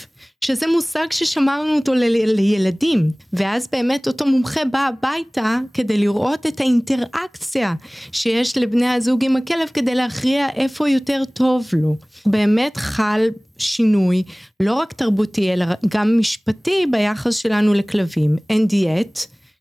שזה מושג ששמרנו אותו ל- לילדים ואז באמת אותו מומחה בא הביתה כדי לראות את האינטראקציה שיש לבני הזוג עם הכלב כדי להכריע איפה יותר טוב לו. באמת חל שינוי לא רק תרבותי אלא גם משפטי ביחס שלנו לכלבים. אין דיאט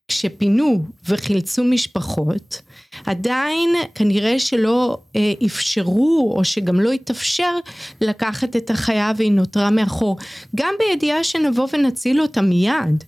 כשפינו וחילצו משפחות, עדיין כנראה שלא אה, אפשרו או שגם לא התאפשר לקחת את החיה והיא נותרה מאחור. גם בידיעה שנבוא ונציל אותה מיד.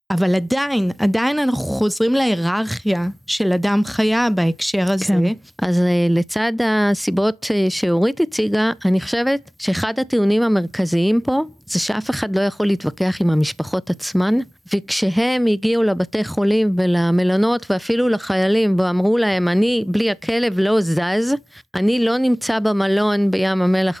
אבל עדיין, עדיין אנחנו חוזרים להיררכיה של אדם חיה בהקשר הזה. כן. אז אה, לצד הסיבות אה, שאורית הציגה, אני חושבת שאחד הטיעונים המרכזיים פה זה שאף אחד לא יכול להתווכח עם המשפחות עצמן, וכשהם הגיעו לבתי חולים ולמלונות ואפילו לחיילים ואמרו להם אני בלי הכלב לא זז, אני לא נמצא במלון בים המלח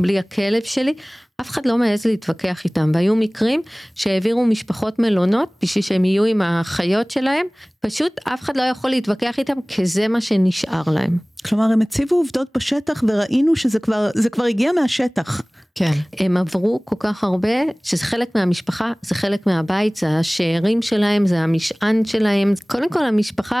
בלי הכלב שלי, אף אחד לא מעז להתווכח איתם, והיו מקרים שהעבירו משפחות מלונות בשביל שהם יהיו עם החיות שלהם, פשוט אף אחד לא יכול להתווכח איתם כי זה מה שנשאר להם. כלומר הם הציבו עובדות בשטח וראינו שזה כבר, זה כבר הגיע מהשטח. כן. הם עברו כל כך הרבה, שזה חלק מהמשפחה, זה חלק מהבית, זה השארים שלהם, זה המשען שלהם. קודם כל המשפחה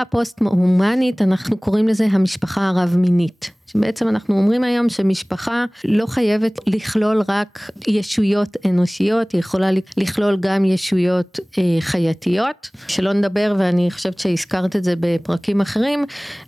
הפוסט-הומנית, אנחנו קוראים לזה המשפחה הרב-מינית. שבעצם אנחנו אומרים היום שמשפחה לא חייבת לכלול רק ישויות אנושיות, היא יכולה לכלול גם ישויות אה, חייתיות, שלא נדבר, ואני חושבת שהזכרת את זה בפרקים אחרים,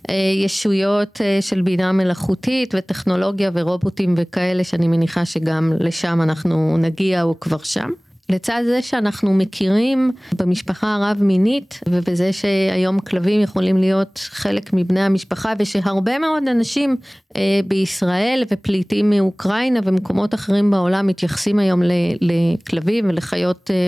אה, ישויות אה, של בינה מלאכותית וטכנולוגיה ורובוטים וכאלה, שאני מניחה שגם לשם אנחנו נגיע או כבר שם. לצד זה שאנחנו מכירים במשפחה הרב מינית ובזה שהיום כלבים יכולים להיות חלק מבני המשפחה ושהרבה מאוד אנשים אה, בישראל ופליטים מאוקראינה ומקומות אחרים בעולם מתייחסים היום לכלבים ולחיות אה,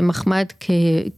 מחמד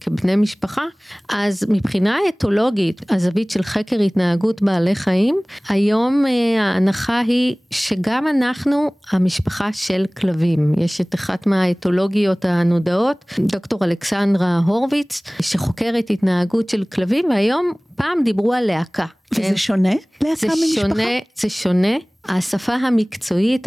כבני משפחה, אז מבחינה אתולוגית, הזווית של חקר התנהגות בעלי חיים, היום אה, ההנחה היא שגם אנחנו המשפחה של כלבים. יש את אחת מהאתולוגיות הנודעות אחרות, דוקטור אלכסנדרה הורוביץ, שחוקרת התנהגות של כלבים, והיום פעם דיברו על להקה. וזה כן? שונה? להקה ממשפחה? שונה, זה שונה. השפה המקצועית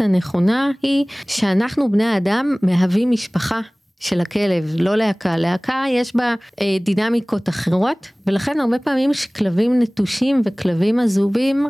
הנכונה היא שאנחנו בני אדם מהווים משפחה של הכלב, לא להקה. להקה יש בה אה, דינמיקות אחרות, ולכן הרבה פעמים שכלבים נטושים וכלבים עזובים,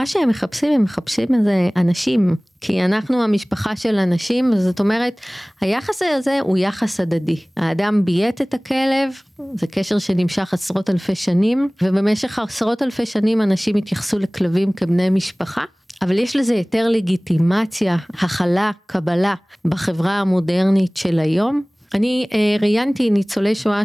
מה שהם מחפשים, הם מחפשים איזה אנשים, כי אנחנו המשפחה של אנשים, זאת אומרת, היחס הזה הוא יחס הדדי. האדם ביית את הכלב, זה קשר שנמשך עשרות אלפי שנים, ובמשך עשרות אלפי שנים אנשים התייחסו לכלבים כבני משפחה. אבל יש לזה יותר לגיטימציה, הכלה, קבלה בחברה המודרנית של היום. אני אה, ראיינתי ניצולי שואה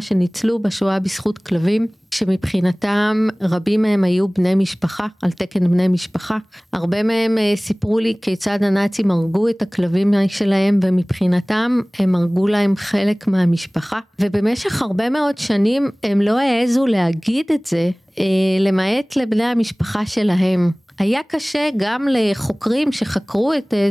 שניצלו בשואה בזכות כלבים. שמבחינתם רבים מהם היו בני משפחה, על תקן בני משפחה. הרבה מהם אה, סיפרו לי כיצד הנאצים הרגו את הכלבים שלהם ומבחינתם הם הרגו להם חלק מהמשפחה. ובמשך הרבה מאוד שנים הם לא העזו להגיד את זה, אה, למעט לבני המשפחה שלהם. היה קשה גם לחוקרים שחקרו את אה,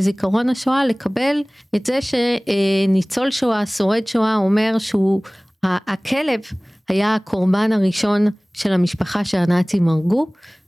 זיכרון השואה לקבל את זה שניצול שואה, שורד שואה אומר שהוא הכלב היה הקורבן הראשון של המשפחה שהנאצים הרגו.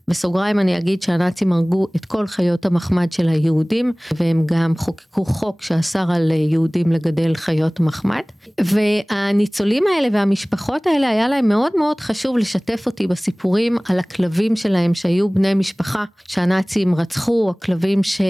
בסוגריים אני אגיד שהנאצים הרגו את כל חיות המחמד של היהודים והם גם חוקקו חוק שאסר על יהודים לגדל חיות מחמד. והניצולים האלה והמשפחות האלה היה להם מאוד מאוד חשוב לשתף אותי בסיפורים על הכלבים שלהם שהיו בני משפחה שהנאצים רצחו, הכלבים ש...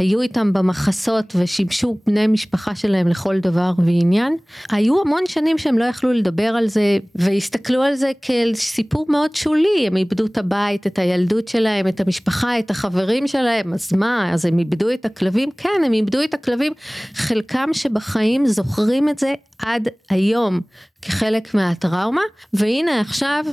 היו איתם במחסות ושימשו בני משפחה שלהם לכל דבר ועניין. היו המון שנים שהם לא יכלו לדבר על זה והסתכלו על זה כאל סיפור מאוד שולי, הם איבדו את הבית, את הילדות שלהם, את המשפחה, את החברים שלהם, אז מה, אז הם איבדו את הכלבים? כן, הם איבדו את הכלבים. חלקם שבחיים זוכרים את זה עד היום כחלק מהטראומה, והנה עכשיו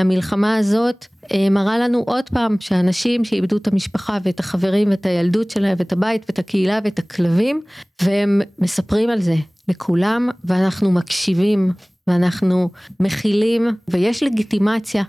המלחמה הזאת אה, מראה לנו עוד פעם שאנשים שאיבדו את המשפחה ואת החברים ואת הילדות שלהם ואת הבית ואת הקהילה ואת הכלבים והם מספרים על זה לכולם ואנחנו מקשיבים ואנחנו מכילים ויש לגיטימציה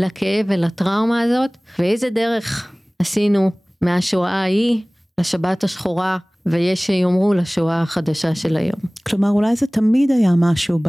לכאב ולטראומה הזאת. ואיזה דרך עשינו מהשואה ההיא לשבת השחורה ויש שיאמרו לשואה החדשה של היום. כלומר אולי זה תמיד היה משהו, ב...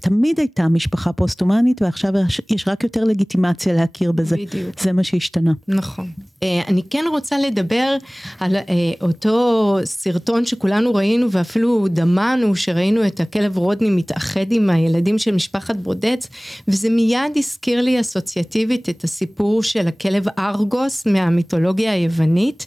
תמיד הייתה משפחה פוסט-הומנית ועכשיו יש רק יותר לגיטימציה להכיר בזה. בדיוק. זה מה שהשתנה. נכון. אה, אני כן רוצה לדבר על אה, אותו סרטון שכולנו ראינו ואפילו דמענו שראינו את הכלב רודני מתאחד עם הילדים של משפחת ברודץ וזה מיד הזכיר לי אסוציאטיבית את הסיפור של הכלב ארגוס מהמיתולוגיה היוונית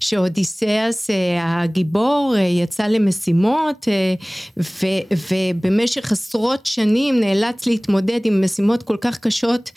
שאודיסיאס הגיבור אה, יצא למשימות ו, ובמשך עשרות שנים נאלץ להתמודד עם משימות כל כך קשות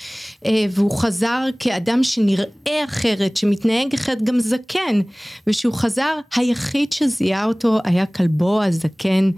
והוא חזר כאדם שנראה אחרת, שמתנהג אחרת, גם זקן, וכשהוא חזר היחיד שזיהה אותו היה כלבו הזקן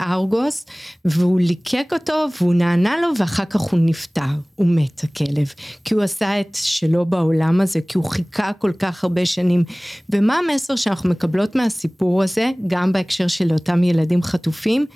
ארגוס והוא ליקק אותו והוא נענה לו ואחר כך הוא נפטר, הוא מת הכלב, כי הוא עשה את שלו בעולם הזה, כי הוא חיכה כל כך הרבה שנים. ומה המסר שאנחנו מקבלות מהסיפור הזה, גם בהקשר של אותם ילדים חטופים,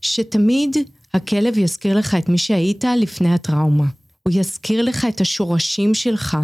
שתמיד הכלב יזכיר לך את מי שהיית לפני הטראומה. הוא יזכיר לך את השורשים שלך,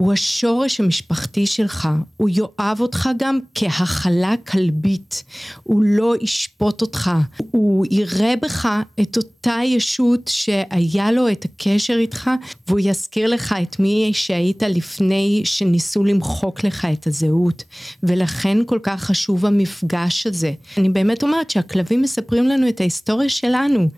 הוא השורש המשפחתי שלך, הוא יאהב אותך גם כהכלה כלבית, הוא לא ישפוט אותך, הוא יראה בך את אותה ישות שהיה לו את הקשר איתך, והוא יזכיר לך את מי שהיית לפני שניסו למחוק לך את הזהות, ולכן כל כך חשוב המפגש הזה. אני באמת אומרת שהכלבים מספרים לנו את ההיסטוריה שלנו,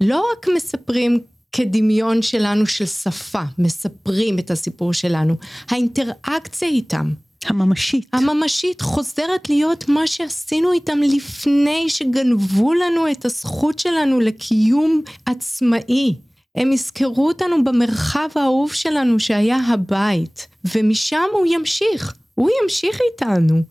לא רק מספרים כדמיון שלנו של שפה, מספרים את הסיפור שלנו. האינטראקציה איתם. הממשית. הממשית חוזרת להיות מה שעשינו איתם לפני שגנבו לנו את הזכות שלנו לקיום עצמאי. הם יזכרו אותנו במרחב האהוב שלנו שהיה הבית, ומשם הוא ימשיך. הוא ימשיך איתנו.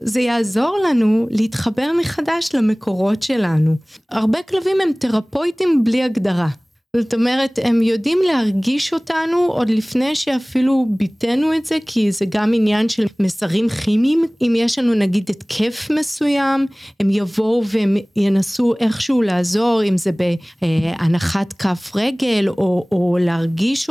זה יעזור לנו להתחבר מחדש למקורות שלנו. הרבה כלבים הם תרפויטים בלי הגדרה. זאת אומרת, הם יודעים להרגיש אותנו עוד לפני שאפילו ביטאנו את זה, כי זה גם עניין של מסרים כימיים. אם יש לנו נגיד התקף מסוים, הם יבואו והם ינסו איכשהו לעזור, אם זה בהנחת כף רגל, או, או להרגיש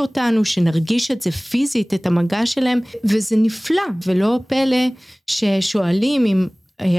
אותנו, שנרגיש את זה פיזית, את המגע שלהם, וזה נפלא, ולא פלא ששואלים אם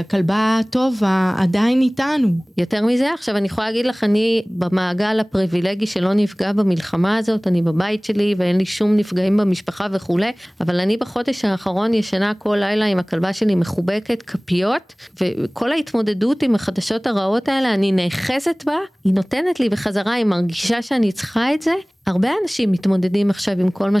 הכלבה הטובה עדיין איתנו. יותר מזה, עכשיו אני יכולה להגיד לך, אני במעגל הפריבילגי שלא נפגע במלחמה הזאת, אני בבית שלי ואין לי שום נפגעים במשפחה וכולי, אבל אני בחודש האחרון ישנה כל לילה עם הכלבה שלי מחובקת כפיות, וכל ההתמודדות עם החדשות הרעות האלה, אני נאחזת בה, היא נותנת לי בחזרה, היא מרגישה שאני צריכה את זה. הרבה אנשים מתמודדים עכשיו עם כל מה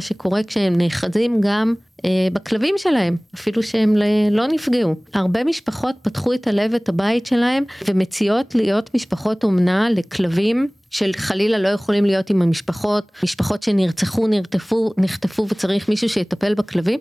שקורה כשהם נאחזים גם אה, בכלבים שלהם, אפילו שהם לא נפגעו. הרבה משפחות פתחו את הלב ואת הבית שלהם ומציעות להיות משפחות אומנה לכלבים של חלילה לא יכולים להיות עם המשפחות, משפחות שנרצחו, נרטפו, נחטפו וצריך מישהו שיטפל בכלבים.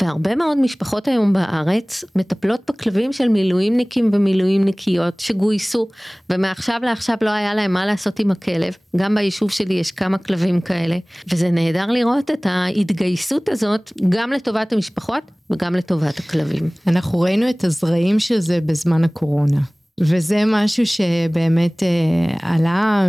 והרבה מאוד משפחות היום בארץ מטפלות בכלבים של מילואימניקים ומילואימניקיות שגויסו ומעכשיו לעכשיו לא היה להם מה לעשות עם הכלב. גם ביישוב שלי יש כמה כלבים כאלה וזה נהדר לראות את ההתגייסות הזאת גם לטובת המשפחות וגם לטובת הכלבים. אנחנו ראינו את הזרעים של זה בזמן הקורונה. וזה משהו שבאמת אה, עלה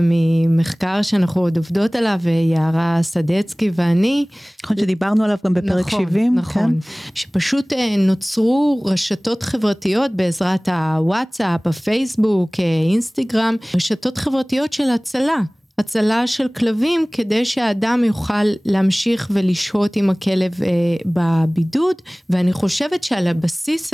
ממחקר שאנחנו עוד עובדות עליו, יערה סדצקי ואני. נכון, שדיברנו עליו גם בפרק נכון, 70. נכון, כן? שפשוט אה, נוצרו רשתות חברתיות בעזרת הוואטסאפ, הפייסבוק, אה, אינסטגרם, רשתות חברתיות של הצלה. הצלה של כלבים כדי שהאדם יוכל להמשיך ולשהות עם הכלב אה, בבידוד. ואני חושבת שעל הבסיס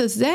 הזה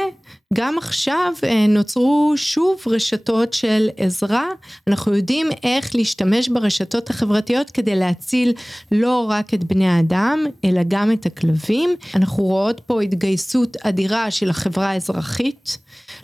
גם עכשיו אה, נוצרו שוב רשתות של עזרה. אנחנו יודעים איך להשתמש ברשתות החברתיות כדי להציל לא רק את בני האדם אלא גם את הכלבים. אנחנו רואות פה התגייסות אדירה של החברה האזרחית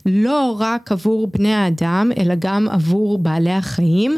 לא רק עבור בני האדם אלא גם עבור בעלי החיים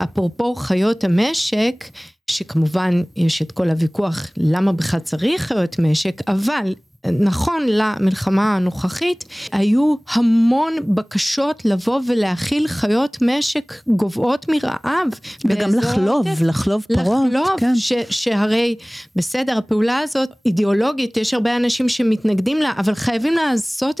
אפרופו חיות המשק, שכמובן יש את כל הוויכוח למה בכלל צריך חיות משק, אבל נכון למלחמה הנוכחית, היו המון בקשות לבוא ולהכיל חיות משק גוועות מרעב. וגם לחלוב, את... לחלוב פרות. לחלוב, כן. ש, שהרי בסדר, הפעולה הזאת אידיאולוגית, יש הרבה אנשים שמתנגדים לה, אבל חייבים לעשות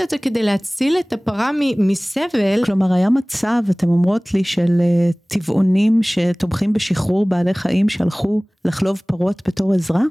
את זה כדי להציל את הפרה מסבל. כלומר, היה מצב, אתם אומרות לי, של אה, טבעונים שתומכים בשחרור בעלי חיים שהלכו לחלוב פרות בתור עזרה?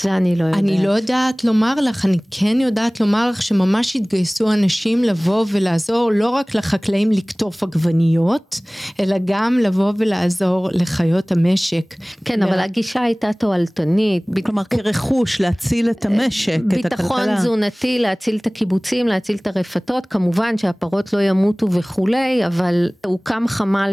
זה אני לא יודעת. אני לא יודעת לומר לך, אני כן יודעת לומר לך שממש התגייסו אנשים לבוא ולעזור לא רק לחקלאים לקטוף עגבניות, אלא גם לבוא ולעזור לחיות המשק. כן, אבל הגישה הייתה תועלתנית. כלומר, כרכוש, להציל את המשק, את הכלכלה. ביטחון תזונתי, להציל את הקיבוצים, להציל את הרפתות, כמובן שהפרות לא ימותו וכולי, אבל הוקם חמ"ל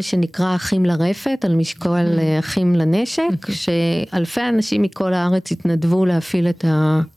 שנקרא אחים לרפת, על משקול mm. אחים לנשק, שאלפי אנשים מכל הארץ התנדבו להפעיל את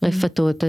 הרפתות.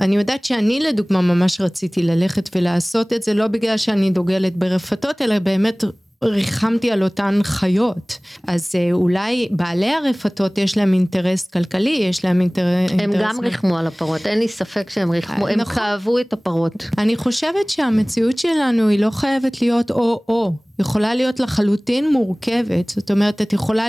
אני יודעת שאני לדוגמה ממש רציתי ללכת ולעשות את זה, לא בגלל שאני דוגלת ברפתות, אלא באמת ריחמתי על אותן חיות. אז אה, אולי בעלי הרפתות יש להם אינטרס כלכלי, יש להם אינטרס... הם גם ריחמו על הפרות, אין לי ספק שהם ריחמו, הם נכון. כאבו את הפרות. אני חושבת שהמציאות שלנו היא לא חייבת להיות או-או. יכולה להיות לחלוטין מורכבת, זאת אומרת את יכולה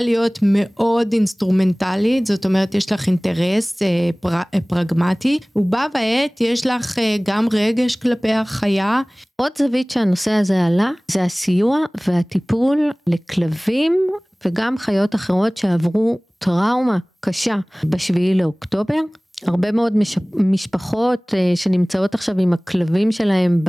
להיות מאוד אינסטרומנטלית, זאת אומרת יש לך אינטרס אה, פר, אה, פרגמטי, ובה בעת יש לך אה, גם רגש כלפי החיה. עוד זווית שהנושא הזה עלה זה הסיוע והטיפול לכלבים וגם חיות אחרות שעברו טראומה קשה בשביעי לאוקטובר. הרבה מאוד מש... משפחות uh, שנמצאות עכשיו עם הכלבים שלהם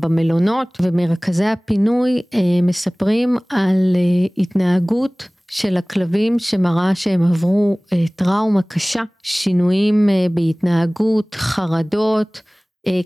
במלונות ומרכזי הפינוי uh, מספרים על uh, התנהגות של הכלבים שמראה שהם עברו טראומה קשה, שינויים בהתנהגות, חרדות,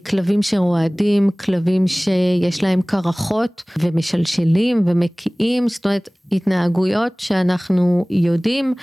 כלבים שרועדים, כלבים שיש להם קרחות ומשלשלים ומקיאים, זאת אומרת התנהגויות שאנחנו יודעים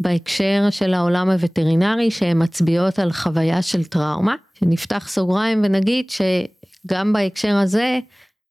בהקשר של העולם הווטרינרי שהן מצביעות על חוויה של טראומה. שנפתח סוגריים ונגיד שגם בהקשר הזה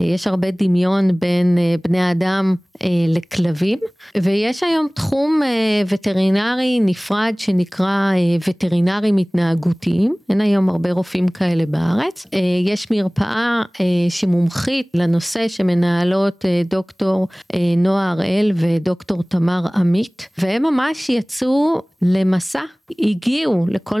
יש הרבה דמיון בין אה, בני אדם אה, לכלבים ויש היום תחום אה, וטרינרי נפרד שנקרא וטרינרים התנהגותיים. אין היום הרבה רופאים כאלה בארץ. יש מרפאה שמומחית לנושא שמנהלות דוקטור נועה הראל ודוקטור תמר עמית והם ממש יצאו למסע הגיעו לכל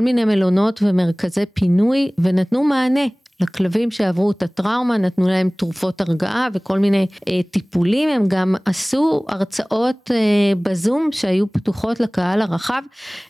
מיני מלונות ומרכזי פינוי ונתנו מענה לכלבים שעברו את הטראומה, נתנו להם תרופות הרגעה וכל מיני אה, טיפולים, הם גם עשו הרצאות אה, בזום שהיו פתוחות לקהל הרחב,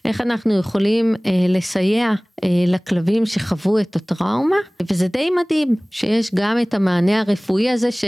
איך אנחנו יכולים אה, לסייע אה, לכלבים שחוו את הטראומה, וזה די מדהים שיש גם את המענה הרפואי הזה ש...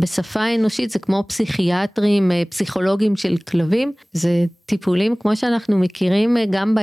בשפה אנושית זה כמו פסיכיאטרים, אה, פסיכולוגים של כלבים, זה טיפולים כמו שאנחנו מכירים אה, גם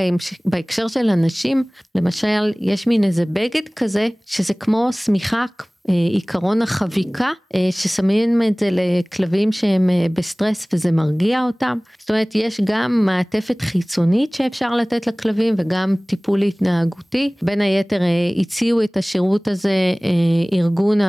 בהקשר של אנשים, למשל יש מין איזה בגד כזה שזה כמו שמיכה עיקרון החביקה אה, ששמים את זה לכלבים שהם אה, בסטרס וזה מרגיע אותם. זאת אומרת יש גם מעטפת חיצונית שאפשר לתת לכלבים וגם טיפול התנהגותי. בין היתר הציעו את השירות הזה ארגון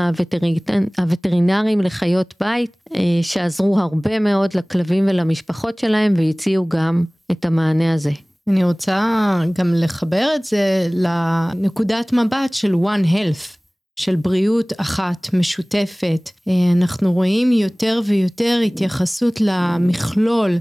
הווטרינרים לחיות בית שעזרו הרבה מאוד לכלבים ולמשפחות שלהם והציעו גם את המענה הזה. אני רוצה גם לחבר את זה לנקודת מבט של One Health. של בריאות אחת משותפת. אה, אנחנו רואים יותר ויותר התייחסות למכלול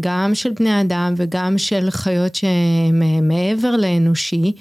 גם של בני אדם וגם של חיות שהן מעבר לאנושי.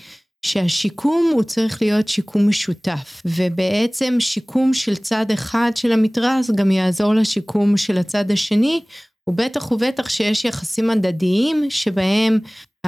שהשיקום הוא צריך להיות שיקום משותף ובעצם שיקום של צד אחד של המתרס גם יעזור לשיקום של הצד השני ובטח ובטח שיש יחסים הדדיים שבהם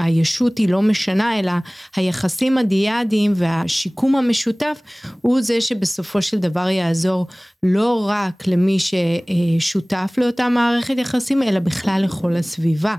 הישות היא לא משנה, אלא היחסים הדיאדיים והשיקום המשותף הוא זה שבסופו של דבר יעזור לא רק למי ששותף לאותה מערכת יחסים, אלא בכלל לכל הסביבה.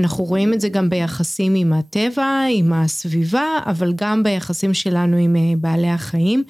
אנחנו רואים את זה גם ביחסים עם הטבע, עם הסביבה, אבל גם ביחסים שלנו עם אה, בעלי החיים.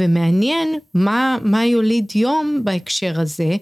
ומעניין מה, מה יוליד יום בהקשר הזה.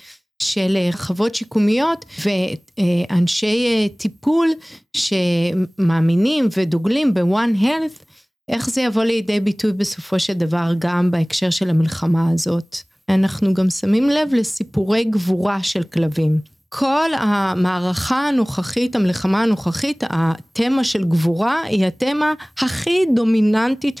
של אה, חוות שיקומיות ואנשי אה, טיפול שמאמינים ודוגלים ב-one health, איך זה יבוא לידי ביטוי בסופו של דבר גם בהקשר של המלחמה הזאת. אנחנו גם שמים לב לסיפורי גבורה של כלבים. כל המערכה הנוכחית, המלחמה הנוכחית, התמה של גבורה היא התמה הכי דומיננטית,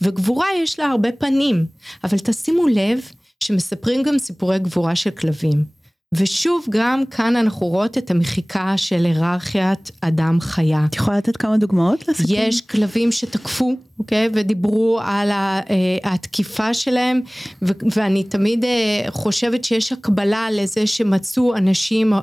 וגבורה יש לה הרבה פנים, אבל תשימו לב שמספרים גם סיפורי גבורה של כלבים. ושוב גם כאן אנחנו רואות את המחיקה של היררכיית אדם חיה. את יכולה לתת כמה דוגמאות לסיכום? יש כלבים שתקפו, אוקיי? ודיברו על אה, התקיפה שלהם, ואני תמיד אה, חושבת שיש הקבלה לזה שמצאו אנשים אה,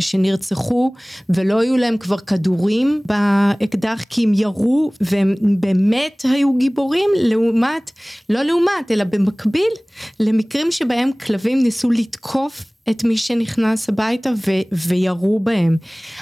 שנרצחו ולא היו להם כבר כדורים באקדח כי הם ירו והם באמת היו גיבורים לעומת, לא לעומת, אלא במקביל למקרים שבהם כלבים ניסו לתקוף את מי שנכנס הביתה ו- וירו בהם.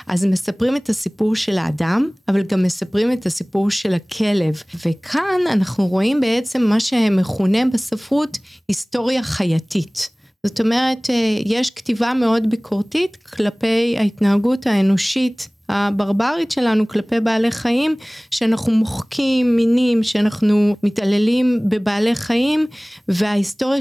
אז מספרים את הסיפור של האדם, אבל גם מספרים את הסיפור של הכלב. וכאן אנחנו רואים בעצם מה שמכונה בספרות היסטוריה חייתית. זאת אומרת, אה, יש כתיבה מאוד ביקורתית כלפי ההתנהגות האנושית הברברית שלנו כלפי בעלי חיים, שאנחנו מוחקים מינים, שאנחנו מתעללים בבעלי חיים, וההיסטוריה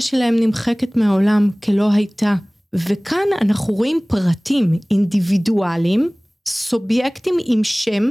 שלהם נמחקת מהעולם כלא הייתה. וכאן אנחנו רואים פרטים אינדיבידואליים, סובייקטים עם שם,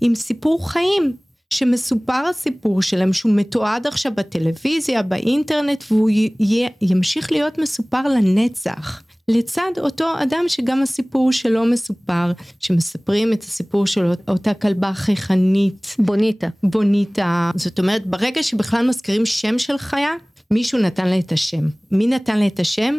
עם סיפור חיים. שמסופר הסיפור שלהם, שהוא מתועד עכשיו בטלוויזיה, באינטרנט, והוא י- ימשיך להיות מסופר לנצח. לצד אותו אדם שגם הסיפור שלו מסופר, שמספרים את הסיפור של אותה כלבה חייכנית. בוניטה. בוניטה. זאת אומרת, ברגע שבכלל מזכירים שם של חיה, מישהו נתן לה את השם. מי נתן לה את השם?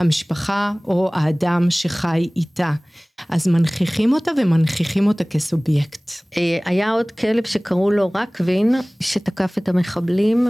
המשפחה או האדם שחי איתה. אז מנכיחים אותה ומנכיחים אותה כסובייקט. אה, היה עוד כלב שקראו לו רקווין, שתקף את המחבלים,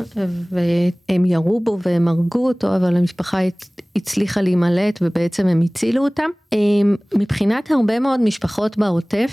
והם ירו בו והם הרגו אותו, אבל המשפחה הצליחה להימלט ובעצם הם הצילו אותם. אה, מבחינת הרבה מאוד משפחות בעוטף,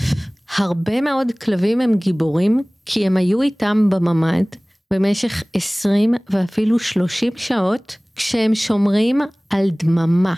הרבה מאוד כלבים הם גיבורים, כי הם היו איתם בממ"ד במשך 20 ואפילו 30 שעות. כשהם שומרים על דממה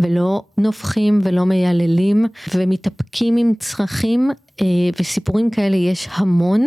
ולא נובחים ולא מייללים ומתאפקים עם צרכים אה, וסיפורים כאלה יש המון.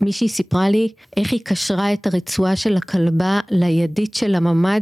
מישהי סיפרה לי איך היא קשרה את הרצועה של הכלבה לידית של הממ"ד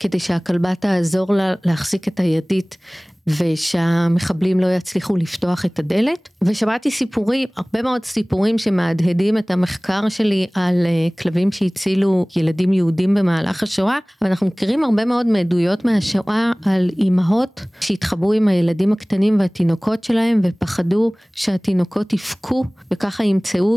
כדי שהכלבה תעזור לה להחזיק את הידית ושהמחבלים לא יצליחו לפתוח את הדלת. ושמעתי סיפורים, הרבה מאוד סיפורים שמהדהדים את המחקר שלי על uh, כלבים שהצילו ילדים יהודים במהלך השואה, ואנחנו מכירים הרבה מאוד מעדויות מהשואה על אימהות שהתחברו עם הילדים הקטנים והתינוקות שלהם ופחדו שהתינוקות יבכו וככה ימצאו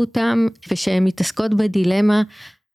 אותם ושהן מתעסקות בדילמה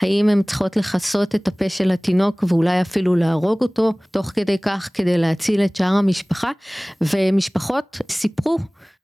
האם הן צריכות לכסות את הפה של התינוק ואולי אפילו להרוג אותו תוך כדי כך כדי להציל את שאר המשפחה? ומשפחות סיפרו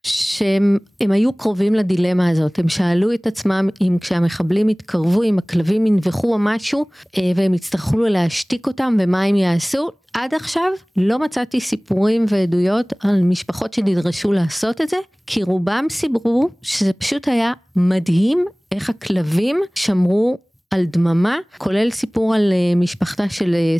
שהם היו קרובים לדילמה הזאת, הם שאלו את עצמם אם כשהמחבלים יתקרבו, אם הכלבים ינבחו או משהו אה, והם יצטרכו להשתיק אותם ומה הם יעשו, עד עכשיו לא מצאתי סיפורים ועדויות על משפחות שנדרשו לעשות את זה, כי רובם סיפרו שזה פשוט היה מדהים איך הכלבים שמרו על דממה, כולל סיפור על אה, משפחתה של אה,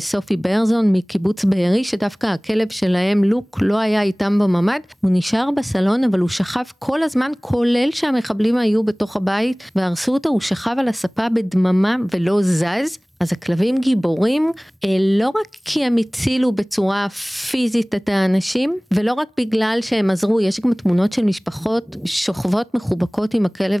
סופי ברזון מקיבוץ בארי, שדווקא הכלב שלהם לוק לא היה איתם בממ"ד, הוא נשאר בסלון אבל הוא שכב כל הזמן, כולל שהמחבלים היו בתוך הבית והרסו אותו, הוא שכב על הספה בדממה ולא זז, אז הכלבים גיבורים אה, לא רק כי הם הצילו בצורה פיזית את האנשים ולא רק בגלל שהם עזרו, יש גם תמונות של משפחות שוכבות מחובקות עם הכלב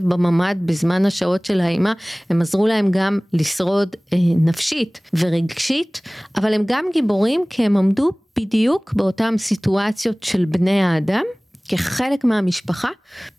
בממ"ד בזמן השעות של האימה, הם עזרו להם גם לשרוד אה, נפשית ורגשית, אבל הם גם גיבורים כי הם עמדו בדיוק באותן סיטואציות של בני האדם כחלק מהמשפחה,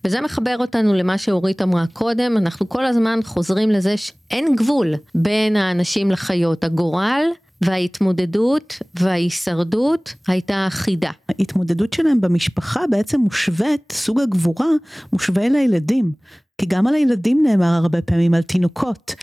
וזה מחבר אותנו למה שאורית אמרה קודם, אנחנו כל הזמן חוזרים לזה שאין גבול בין האנשים לחיות, הגורל וההתמודדות וההישרדות הייתה אחידה. ההתמודדות שלהם במשפחה בעצם מושווית, סוג הגבורה מושווה לילדים, כי גם על הילדים נאמר הרבה פעמים, על תינוקות.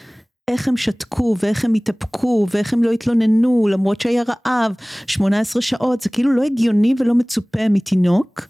איך הם שתקו ואיך הם התאפקו ואיך הם לא התלוננו למרות שהיה רעב 18 שעות זה כאילו לא הגיוני ולא מצופה מתינוק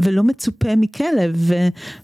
ולא מצופה מכלב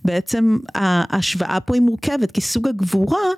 ובעצם ההשוואה פה היא מורכבת כי סוג הגבורה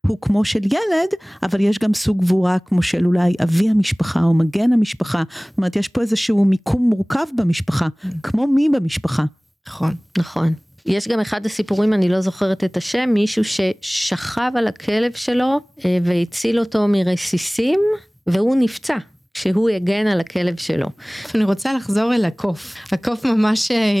הוא כמו של ילד אבל יש גם סוג גבורה כמו של אולי אבי המשפחה או מגן המשפחה זאת אומרת יש פה איזשהו מיקום מורכב במשפחה כמו מי במשפחה. נכון. נכון. יש גם אחד הסיפורים, אני לא זוכרת את השם, מישהו ששכב על הכלב שלו אה, והציל אותו מרסיסים והוא נפצע. שהוא יגן על הכלב שלו. אני רוצה לחזור אל הקוף. הקוף ממש אה,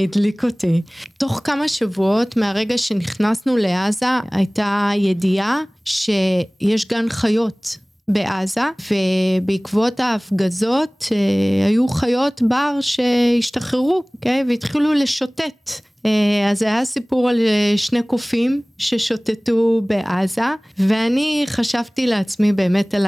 הדליק אותי. תוך כמה שבועות מהרגע שנכנסנו לעזה הייתה ידיעה שיש גן חיות בעזה ובעקבות ההפגזות אה, היו חיות בר שהשתחררו okay? אוקיי? והתחילו לשוטט אה, אז היה סיפור על אה, שני קופים ששוטטו בעזה ואני חשבתי לעצמי באמת על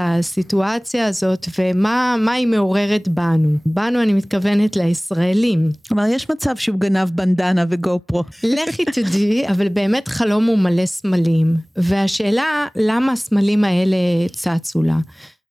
הסיטואציה הזאת ומה היא מעוררת בנו. בנו אני מתכוונת לישראלים. כלומר יש מצב שהוא גנב בנדנה וגו פרו. לכי תדעי, אבל באמת חלום הוא מלא סמלים והשאלה למה הסמלים האלה צצו לה.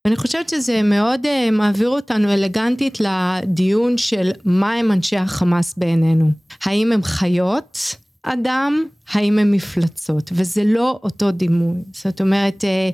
אני חושבת שזה מאוד uh, מעביר אותנו אלגנטית לדיון של מה הם אנשי החמאס בעינינו. האם הם חיות אדם? האם הם מפלצות, וזה לא אותו דימוי. זאת אומרת, אה,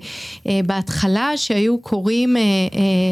אה, בהתחלה שהיו קוראים אה,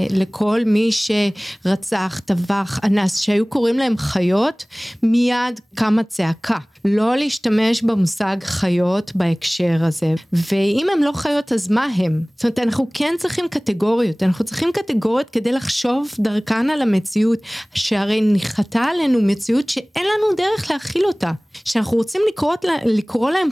לכל מי שרצח, טבח, אנס, שהיו קוראים להם חיות, מיד קמה צעקה. לא להשתמש במושג חיות בהקשר הזה. ואם הם לא חיות אז מה הם? זאת אומרת אנחנו כן צריכים קטגוריות, אנחנו צריכים קטגוריות כדי לחשוב דרכן על המציאות, שהרי ניחתה עלינו מציאות שאין לנו דרך להכיל אותה. שאנחנו רוצים לקרוא, לקרוא להם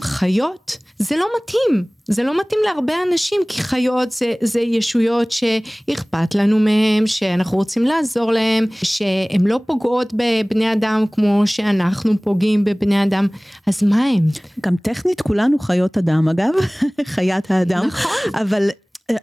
חיות, זה לא מתאים. זה לא מתאים להרבה אנשים, כי חיות זה, זה ישויות שאכפת לנו מהם, שאנחנו רוצים לעזור להם, שהן לא פוגעות בבני אדם כמו שאנחנו פוגעים בבני אדם, אז מה הם? גם טכנית כולנו חיות אדם אגב, חיית האדם, נכון. אבל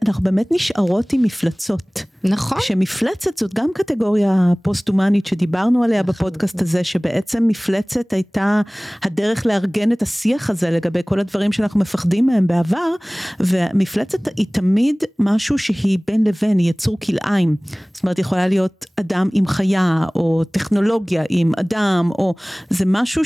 אנחנו באמת נשארות עם מפלצות. נכון. שמפלצת זאת גם קטגוריה פוסט-הומנית שדיברנו עליה נכון. בפודקאסט הזה, שבעצם מפלצת הייתה הדרך לארגן את השיח הזה לגבי כל הדברים שאנחנו מפחדים מהם בעבר, ומפלצת היא תמיד משהו שהיא בין לבין, היא יצור כלאיים. זאת אומרת, יכולה להיות אדם עם חיה, או טכנולוגיה עם אדם, או זה משהו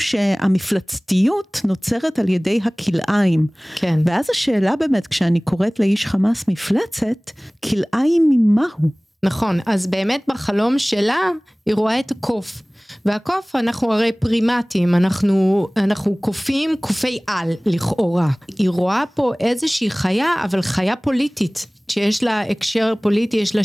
שהמפלצתיות נוצרת על ידי הכלאיים. כן. ואז השאלה באמת, כשאני קוראת לאיש חמאס מפלצת, כלאיים ממהו? נכון, אז באמת בחלום שלה היא רואה את הקוף. והקוף אנחנו הרי פרימטים, אנחנו, אנחנו קופים, קופי על לכאורה. היא רואה פה איזושהי חיה, אבל חיה פוליטית, שיש לה הקשר פוליטי, יש לה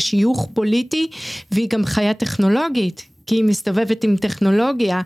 שיוך פוליטי, והיא גם חיה טכנולוגית. כי היא מסתובבת עם טכנולוגיה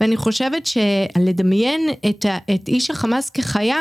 ואני חושבת שלדמיין את, את איש החמאס כחיה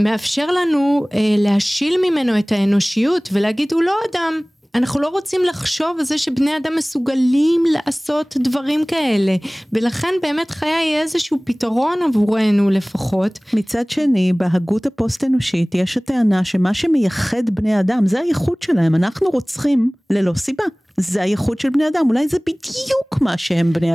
מאפשר לנו אה, להשיל ממנו את האנושיות ולהגיד הוא לא אדם. אנחנו לא רוצים לחשוב על זה שבני אדם מסוגלים לעשות דברים כאלה. ולכן באמת חיה היא איזשהו פתרון עבורנו לפחות. מצד שני בהגות הפוסט אנושית יש הטענה שמה שמייחד בני אדם זה הייחוד שלהם. אנחנו רוצחים ללא סיבה. זה הייחוד של בני אדם, אולי זה בדיוק מה שהם בני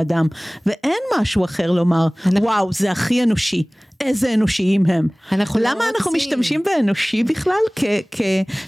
אדם, ואין משהו אחר לומר, אנחנו... וואו, זה הכי אנושי, איזה אנושיים הם. אנחנו לא למה לא אנחנו רוצים. משתמשים באנושי בכלל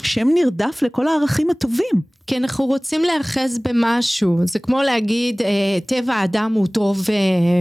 כשם נרדף לכל הערכים הטובים? כי אנחנו רוצים להיאחז במשהו, זה כמו להגיד אה, טבע האדם הוא טוב אה,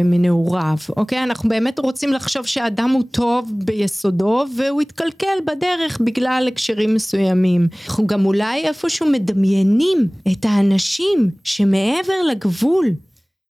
מנעוריו, אוקיי? אנחנו באמת רוצים לחשוב שהאדם הוא טוב ביסודו והוא יתקלקל בדרך בגלל הקשרים מסוימים. אנחנו גם אולי איפשהו מדמיינים את האנשים שמעבר לגבול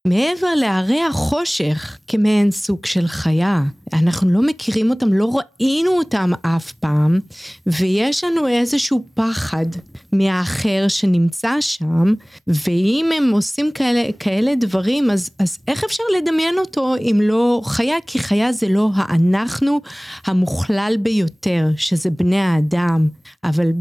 מעבר להרי החושך כמעין סוג של חיה. אנחנו לא מכירים אותם, לא ראינו אותם אף פעם, ויש לנו איזשהו פחד מהאחר שנמצא שם, ואם הם עושים כאלה, כאלה דברים, אז, אז איך אפשר לדמיין אותו אם לא חיה? כי חיה זה לא האנחנו המוכלל ביותר, שזה בני האדם. אבל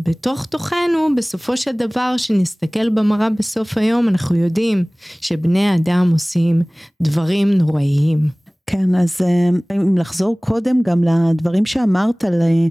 בתוך תוכנו, בסופו של דבר, שנסתכל במראה בסוף היום, אנחנו יודעים שבני האדם עושים דברים נוראיים. כן, אז אה, אם לחזור קודם גם לדברים שאמרת על אה,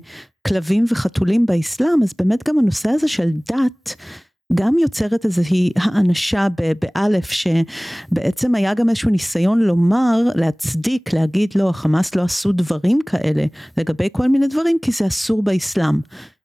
כלבים וחתולים באסלאם, אז באמת גם הנושא הזה של דת, גם יוצרת איזושהי האנשה באלף שבעצם היה גם איזשהו ניסיון לומר, להצדיק, להגיד לא, החמאס לא עשו דברים כאלה לגבי כל מיני דברים כי זה אסור באסלאם.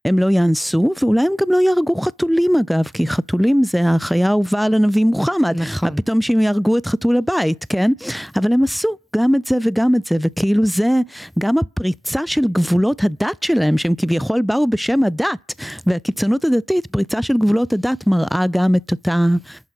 הם לא יאנסו, ואולי הם גם לא יהרגו חתולים אגב, כי חתולים זה החיה האהובה על הנביא מוחמד. נכון. מה פתאום שהם יהרגו את חתול הבית, כן? אבל הם עשו גם את זה וגם את זה, וכאילו זה גם הפריצה של גבולות הדת שלהם, שהם כביכול באו בשם הדת, והקיצונות הדתית, פריצה של גבולות הדת מראה גם את אותה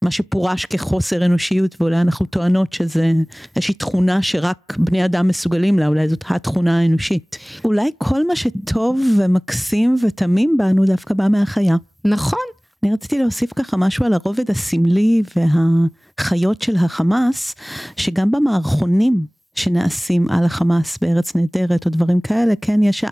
מה שפורש כחוסר אנושיות ואולי אנחנו טוענות שזה איזושהי תכונה שרק בני אדם מסוגלים לה, אולי זאת התכונה האנושית. אולי כל מה שטוב ומקסים ותמים בנו דווקא בא מהחיה. נכון. אני רציתי להוסיף ככה משהו על הרובד הסמלי והחיות של החמאס, שגם במערכונים שנעשים על החמאס בארץ נהדרת או דברים כאלה, כן, יש,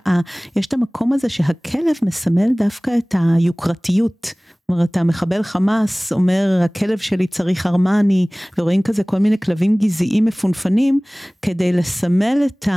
יש את המקום הזה שהכלב מסמל דווקא את היוקרתיות. זאת אומרת, המחבל חמאס אומר, הכלב שלי צריך ארמני, ורואים כזה כל מיני כלבים גזעיים מפונפנים, כדי לסמל את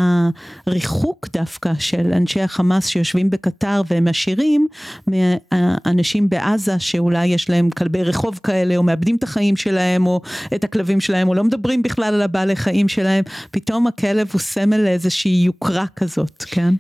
הריחוק דווקא של אנשי החמאס שיושבים בקטר והם עשירים, מאנשים בעזה שאולי יש להם כלבי רחוב כאלה, או מאבדים את החיים שלהם, או את הכלבים שלהם, או לא מדברים בכלל על הבעלי חיים שלהם, פתאום הכלב הוא סמל לאיזושהי יוקרה כזאת, כן?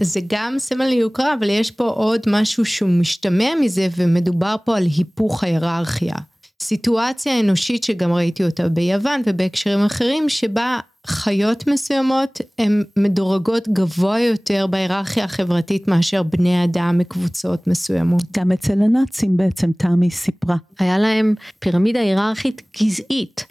זה גם סמל ליוקרה, אבל יש פה עוד משהו שהוא משתמע מזה, ומדובר פה על היפוך ההיררכיה. סיטואציה אנושית שגם ראיתי אותה ביוון ובהקשרים אחרים, שבה חיות מסוימות הן מדורגות גבוה יותר בהיררכיה החברתית מאשר בני אדם מקבוצות מסוימות. גם אצל הנאצים בעצם תמי סיפרה. היה להם פירמידה היררכית גזעית,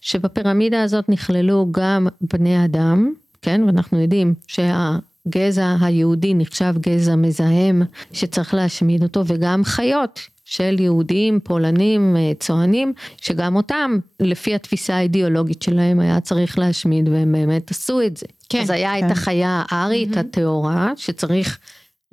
שבפירמידה הזאת נכללו גם בני אדם, כן, ואנחנו יודעים שה... גזע היהודי נחשב גזע מזהם שצריך להשמיד אותו וגם חיות של יהודים, פולנים, אה, צוענים, שגם אותם, לפי התפיסה האידיאולוגית שלהם, היה צריך להשמיד, והם באמת עשו את זה. כן. אז היה כן. את החיה הארית mm-hmm. הטהורה, שצריך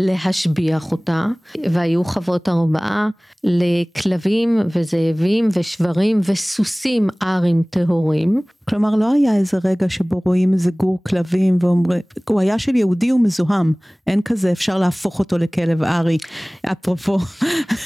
להשביח אותה, והיו חוות ארבעה לכלבים וזאבים ושברים וסוסים ארים טהורים. כלומר לא היה איזה רגע שבו רואים איזה גור כלבים ואומרים, הוא היה של יהודי ומזוהם, אין כזה אפשר להפוך אותו לכלב ארי, אפרופו.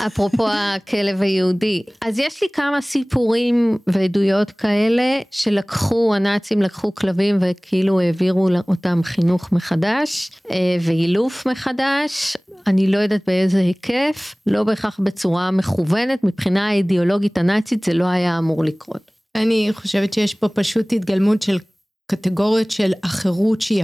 אפרופו הכלב היהודי. אז יש לי כמה סיפורים ועדויות כאלה שלקחו, הנאצים לקחו כלבים וכאילו העבירו אותם חינוך מחדש אה, ואילוף מחדש. אני לא יודעת באיזה היקף, לא בהכרח בצורה מכוונת, מבחינה אידיאולוגית הנאצית זה לא היה אמור לקרות. אני חושבת שיש פה פשוט התגלמות של קטגוריות של החירות שהיא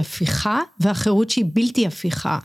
הפיכה והחירות שהיא בלתי הפיכה.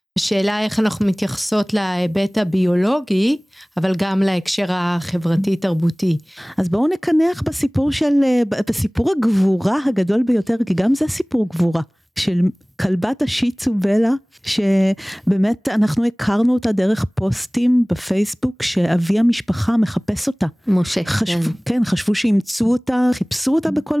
השאלה איך אנחנו מתייחסות להיבט הביולוגי, אבל גם להקשר החברתי-תרבותי. אז בואו נקנח בסיפור של, בסיפור הגבורה הגדול ביותר, כי גם זה סיפור גבורה. של כלבת השיצו בלה, שבאמת אנחנו הכרנו אותה דרך פוסטים בפייסבוק, שאבי המשפחה מחפש אותה. משה, חשב, כן. כן, חשבו שאימצו אותה, חיפשו אותה בכל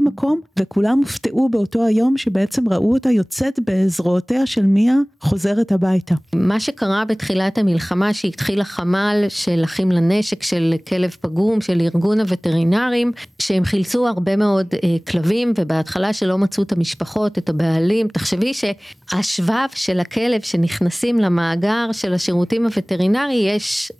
מקום, וכולם הופתעו באותו היום שבעצם ראו אותה יוצאת בזרועותיה של מיה, חוזרת הביתה. מה שקרה בתחילת המלחמה, שהתחיל החמ"ל של אחים לנשק, של כלב פגום, של ארגון הווטרינרים, שהם חילצו הרבה מאוד אה, כלבים, ובהתחלה שלא מצאו את המשפחות, את הבעלים, תחשבי ש... שהשבב של הכלב שנכנסים למאגר של השירותים הווטרינרי יש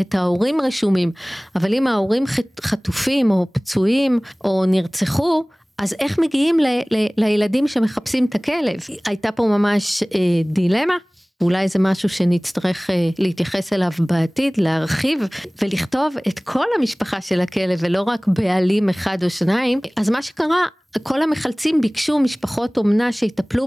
את ההורים רשומים, אבל אם ההורים חטופים או פצועים או נרצחו, אז איך מגיעים ל, ל, לילדים שמחפשים את הכלב? הייתה פה ממש אה, דילמה. אולי זה משהו שנצטרך אה, להתייחס אליו בעתיד, להרחיב ולכתוב את כל המשפחה של הכלב ולא רק בעלים אחד או שניים. אז מה שקרה, כל המחלצים ביקשו משפחות אומנה שיטפלו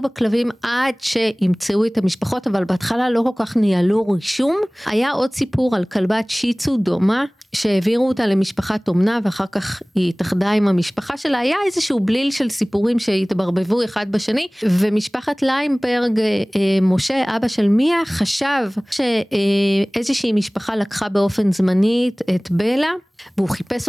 בכלבים עד שימצאו את המשפחות, אבל בהתחלה לא כל כך ניהלו רישום. היה עוד סיפור על כלבת שיצו דומה, שהעבירו אותה למשפחת אומנה ואחר כך היא התאחדה עם המשפחה שלה, היה איזשהו בליל של סיפורים שהתברבבו אחד בשני, ומשפחת ליימברג, אה, אה, משה, אבא של מיה, חשב שאיזושהי משפחה לקחה באופן זמני את בלה. והוא חיפש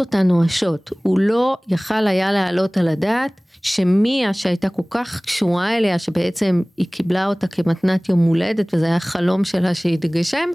אותה נואשות, הוא לא יכל היה להעלות על הדעת שמיה שהייתה כל כך קשורה אליה שבעצם היא קיבלה אותה כמתנת יום הולדת וזה היה חלום שלה שהתגשם,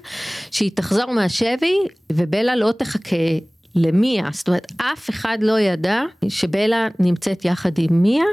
שהיא תחזור מהשבי ובלה לא תחכה למיה, זאת אומרת אף אחד לא ידע שבלה נמצאת יחד עם מיה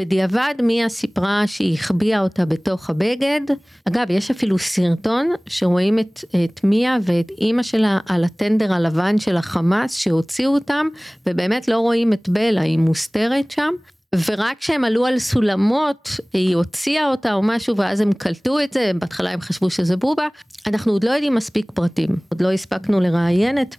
בדיעבד מיה סיפרה שהיא החביאה אותה בתוך הבגד. אגב, יש אפילו סרטון שרואים את, את מיה ואת אימא שלה על הטנדר הלבן של החמאס שהוציאו אותם, ובאמת לא רואים את בלה, היא מוסתרת שם. ורק כשהם עלו על סולמות, היא הוציאה אותה או משהו, ואז הם קלטו את זה, בהתחלה הם חשבו שזה בובה. אנחנו עוד לא יודעים מספיק פרטים, עוד לא הספקנו לראיין את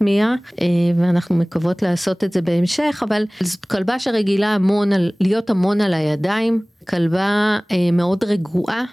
מיה, אה, ואנחנו מקוות לעשות את זה בהמשך, אבל זאת כלבה שרגילה המון על, להיות המון על הידיים, כלבה אה, מאוד רגועה,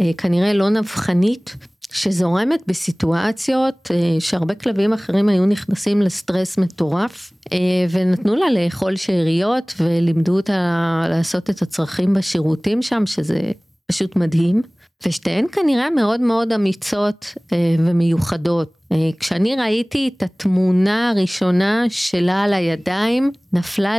אה, כנראה לא נבחנית, שזורמת בסיטואציות אה, שהרבה כלבים אחרים היו נכנסים לסטרס מטורף אה, ונתנו לה לאכול שאריות ולימדו אותה לעשות את הצרכים בשירותים שם שזה פשוט מדהים ושתיהן כנראה מאוד מאוד אמיצות אה, ומיוחדות. כשאני ראיתי את התמונה הראשונה שלה על הידיים נפלה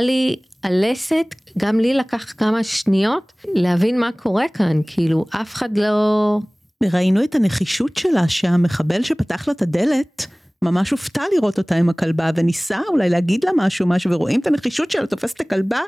לי הלסת, גם לי לקח כמה שניות להבין מה קורה כאן, כאילו אף אחד לא, ראינו את הנחישות שלה שהמחבל שפתח לה את הדלת ממש הופתע לראות אותה עם הכלבה וניסה אולי להגיד לה משהו משהו ורואים את הנחישות שלה תופסת את הכלבה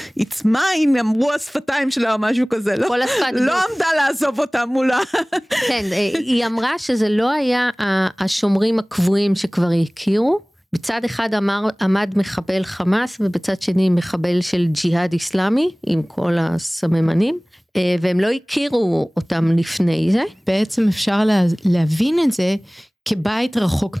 it's mine אמרו השפתיים שלה או משהו כזה לא, לא עמדה לעזוב אותה מולה. כן היא אמרה שזה לא היה השומרים הקבועים שכבר הכירו בצד אחד אמר, עמד מחבל חמאס ובצד שני מחבל של ג'יהאד איסלאמי עם כל הסממנים. אה, והם לא הכירו אותם לפני זה. בעצם אפשר לה, להבין את זה כבית רחוק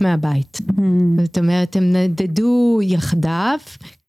מהבית. Mm. זאת אומרת, הם נדדו יחדיו,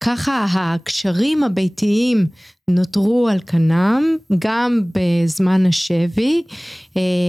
ככה הקשרים הביתיים נותרו על כנם, גם בזמן השבי.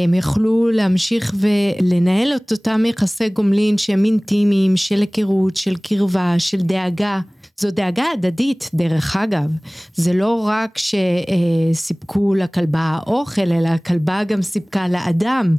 הם יכלו להמשיך ולנהל את אותם יחסי גומלין שהם אינטימיים, של היכרות, של קרבה, של דאגה. זו דאגה הדדית דרך אגב, זה לא רק שסיפקו לכלבה אוכל, אלא הכלבה גם סיפקה לאדם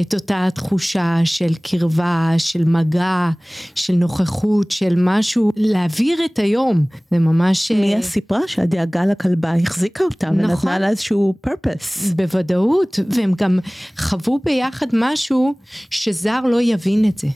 את אותה תחושה של קרבה, של מגע, של נוכחות, של משהו, להעביר את היום, זה ממש... מיה אה, סיפרה שהדאגה לכלבה החזיקה אותה, נכון, ונתנה לה איזשהו purpose. בוודאות, והם גם חוו ביחד משהו שזר לא יבין את זה.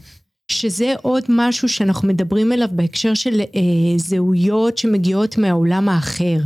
שזה עוד משהו שאנחנו מדברים אליו בהקשר של אה, זהויות שמגיעות מהעולם האחר.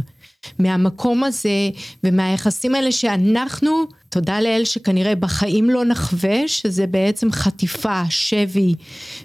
מהמקום הזה ומהיחסים האלה שאנחנו, תודה לאל שכנראה בחיים לא נחווה, שזה בעצם חטיפה, שבי,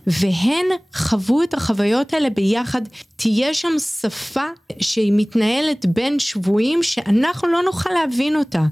והן חוו את החוויות האלה ביחד. תהיה שם שפה שהיא מתנהלת בין שבויים שאנחנו לא נוכל להבין אותה.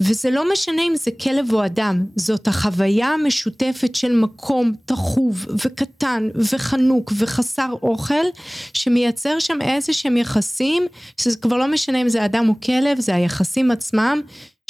וזה לא משנה אם זה כלב או אדם, זאת החוויה המשותפת של מקום תחוב וקטן וחנוק וחסר אוכל, שמייצר שם איזה שהם יחסים, שזה כבר לא משנה אם זה אדם או כלב, זה היחסים עצמם,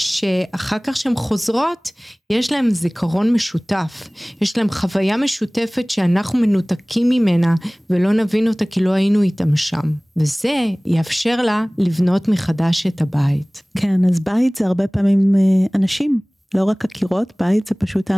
שאחר כך שהן חוזרות, יש להם זיכרון משותף, יש להם חוויה משותפת שאנחנו מנותקים ממנה ולא נבין אותה כי לא היינו איתם שם. וזה יאפשר לה לבנות מחדש את הבית. כן, אז בית זה הרבה פעמים אה, אנשים, לא רק הקירות, בית זה פשוט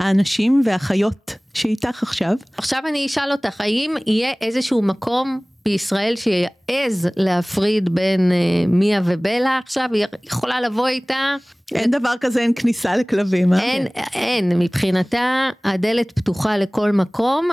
האנשים והחיות שאיתך עכשיו. עכשיו אני אשאל אותך, האם יהיה איזשהו מקום בישראל שיעז להפריד בין uh, מיה ובלה עכשיו, היא יכולה לבוא איתה. אין דבר כזה, אין כניסה לכלבים. אה? אין, אין, מבחינתה הדלת פתוחה לכל מקום,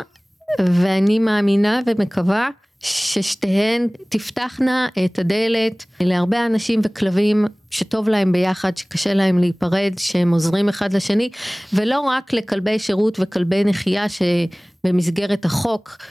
ואני מאמינה ומקווה ששתיהן תפתחנה את הדלת להרבה אנשים וכלבים שטוב להם ביחד, שקשה להם להיפרד, שהם עוזרים אחד לשני, ולא רק לכלבי שירות וכלבי נחייה שבמסגרת החוק אה,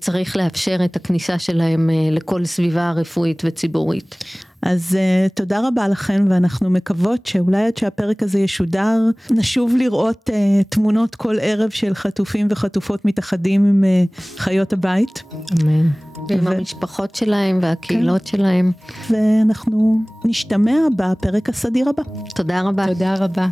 צריך לאפשר את הכניסה שלהם אה, לכל סביבה רפואית וציבורית. אז uh, תודה רבה לכן ואנחנו מקוות שאולי עד שהפרק הזה ישודר נשוב לראות uh, תמונות כל ערב של חטופים וחטופות מתאחדים עם uh, חיות הבית. אמן. ועם ו... המשפחות שלהם והקהילות כן. שלהם. ואנחנו נשתמע בפרק הסדיר הבא. תודה רבה. תודה רבה.